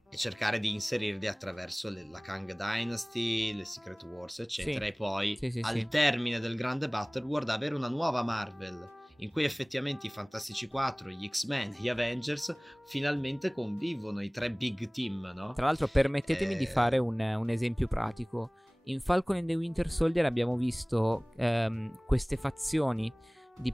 e cercare di inserirli attraverso le- la Kang Dynasty, le Secret Wars, eccetera, Sì. e poi Sì, sì, al termine del grande Battle World avere una nuova Marvel in cui effettivamente i Fantastici 4, gli X-Men, gli Avengers finalmente convivono, i tre big team, no? Tra l'altro, permettetemi di Eh, fare un, un esempio pratico. In Falcon and the Winter Soldier abbiamo visto ehm, queste fazioni di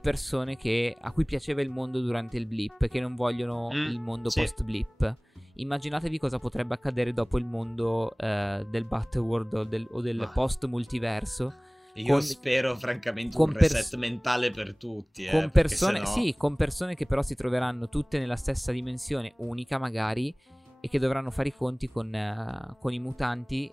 persone che, a cui piaceva il mondo durante il blip, che non vogliono Mm, il mondo sì. post blip. Immaginatevi cosa potrebbe accadere dopo il mondo eh, del Battleworld o del, o del post multiverso. Io con- spero francamente con un pers- reset mentale per tutti, eh, con persone, sennò- sì, con persone che però si troveranno tutte nella stessa dimensione, unica magari, e che dovranno fare i conti con, eh, con i mutanti,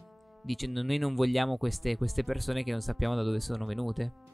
dicendo noi non vogliamo queste, queste persone che non sappiamo da dove sono venute.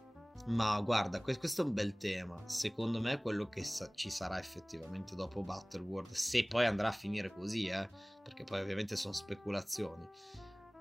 Ma guarda, que- questo è un bel tema. Secondo me quello che sa- ci sarà effettivamente dopo Battleworld, se poi andrà a finire così, eh, perché poi ovviamente sono speculazioni.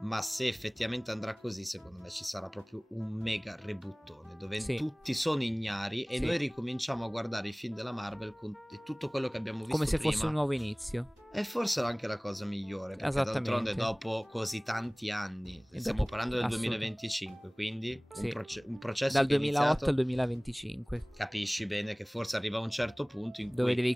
Ma se effettivamente andrà così, secondo me ci sarà proprio un mega rebuttone dove Sì. tutti sono ignari e Sì. noi ricominciamo a guardare i film della Marvel con e tutto quello che abbiamo visto Come se prima. fosse un nuovo inizio. E forse anche la cosa migliore, perché d'altronde dopo così tanti anni, E stiamo dopo- parlando del assolutamente. 2025, quindi Sì. un, proce- un processo Dal che è 2008 iniziato, al 2025. capisci bene che forse arriva a un certo punto in Dove cui devi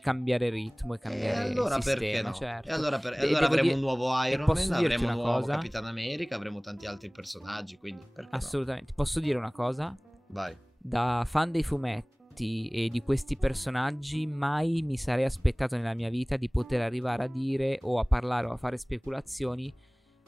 cambiare ritmo e e cambiare allora sistema, perché no? certo. E allora, per- e allora avremo dire- un nuovo e Iron Man, avremo un nuovo cosa? Capitan America, avremo tanti altri personaggi, quindi perché no? Assolutamente. Posso dire una cosa? Vai. Da fan dei fumetti e di questi personaggi, mai mi sarei aspettato nella mia vita di poter arrivare a dire o a parlare o a fare speculazioni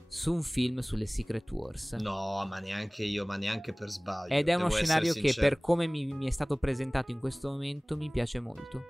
su un film sulle Secret Wars. No, ma neanche io, ma neanche per sbaglio. Ed è uno scenario che per come mi, mi è stato presentato in questo momento mi piace molto.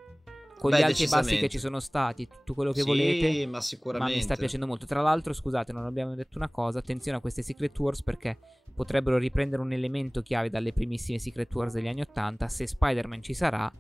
Con Beh, gli alti e bassi che ci sono stati, tutto quello che Sì, volete. ma Ma sicuramente. mi sta piacendo molto. Tra l'altro, scusate, non abbiamo detto una cosa. Attenzione a queste Secret Wars perché potrebbero riprendere un elemento chiave dalle primissime Secret Wars degli anni 80. Se Spider-Man ci sarà,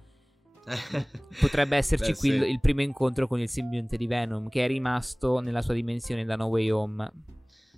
potrebbe esserci Beh, qui sì. il, il primo incontro con il simbionte di Venom, che è rimasto nella sua dimensione da No Way Home.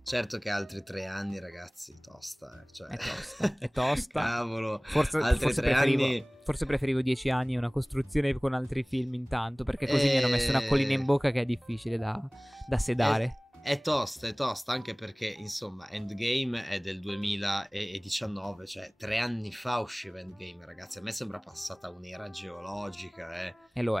Certo che altri tre anni, ragazzi, tosta. eh, Cioè... È tosta, è tosta. Cavolo. Forse, forse preferivo, anni. forse preferivo 10 anni e una costruzione con altri film intanto. Perché così mi hanno messo una Eh. collina in bocca che è difficile da, da sedare. È tosta, è tosta, anche perché, insomma, Endgame è del 2019, cioè tre anni fa usciva Endgame, ragazzi. A me sembra passata un'era geologica, eh. E lo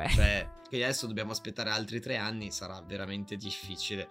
è. Cioè, che adesso dobbiamo aspettare altri tre anni, sarà veramente difficile.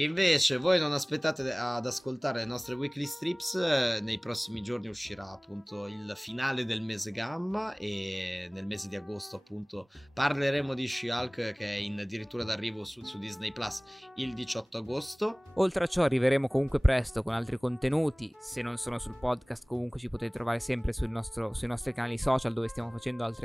Invece, voi non aspettate ad ascoltare le nostre weekly strips. eh, Nei prossimi giorni uscirà appunto il finale del mese gamma. E nel mese di agosto, appunto, parleremo di She-Hulk che è in addirittura d'arrivo su, su Disney Plus il 18 agosto. Oltre a ciò arriveremo comunque presto con altri contenuti, se non sono sul podcast comunque ci potete trovare sempre nostro- sui nostri canali social dove stiamo facendo altri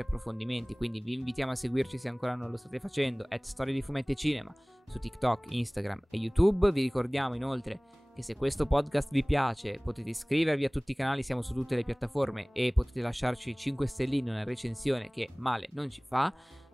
approfondimenti, quindi vi invitiamo a seguirci se ancora non lo state facendo, at Storie di Fumetti e Cinema, su TikTok, Instagram e YouTube, vi ricordiamo inoltre che se questo podcast vi piace potete iscrivervi a tutti i canali, siamo su tutte le piattaforme e potete lasciarci 5 stelline, una recensione che male non ci fa.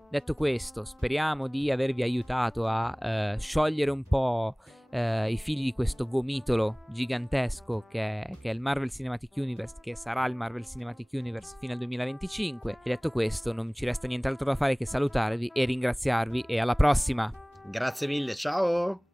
Detto questo, speriamo di avervi aiutato a eh, sciogliere un po' eh, i fili di questo gomitolo gigantesco che è, che è il Marvel Cinematic Universe, che sarà il Marvel Cinematic Universe fino al 2025. E detto questo, non ci resta nient'altro da fare che salutarvi e ringraziarvi e alla prossima! Grazie mille, ciao!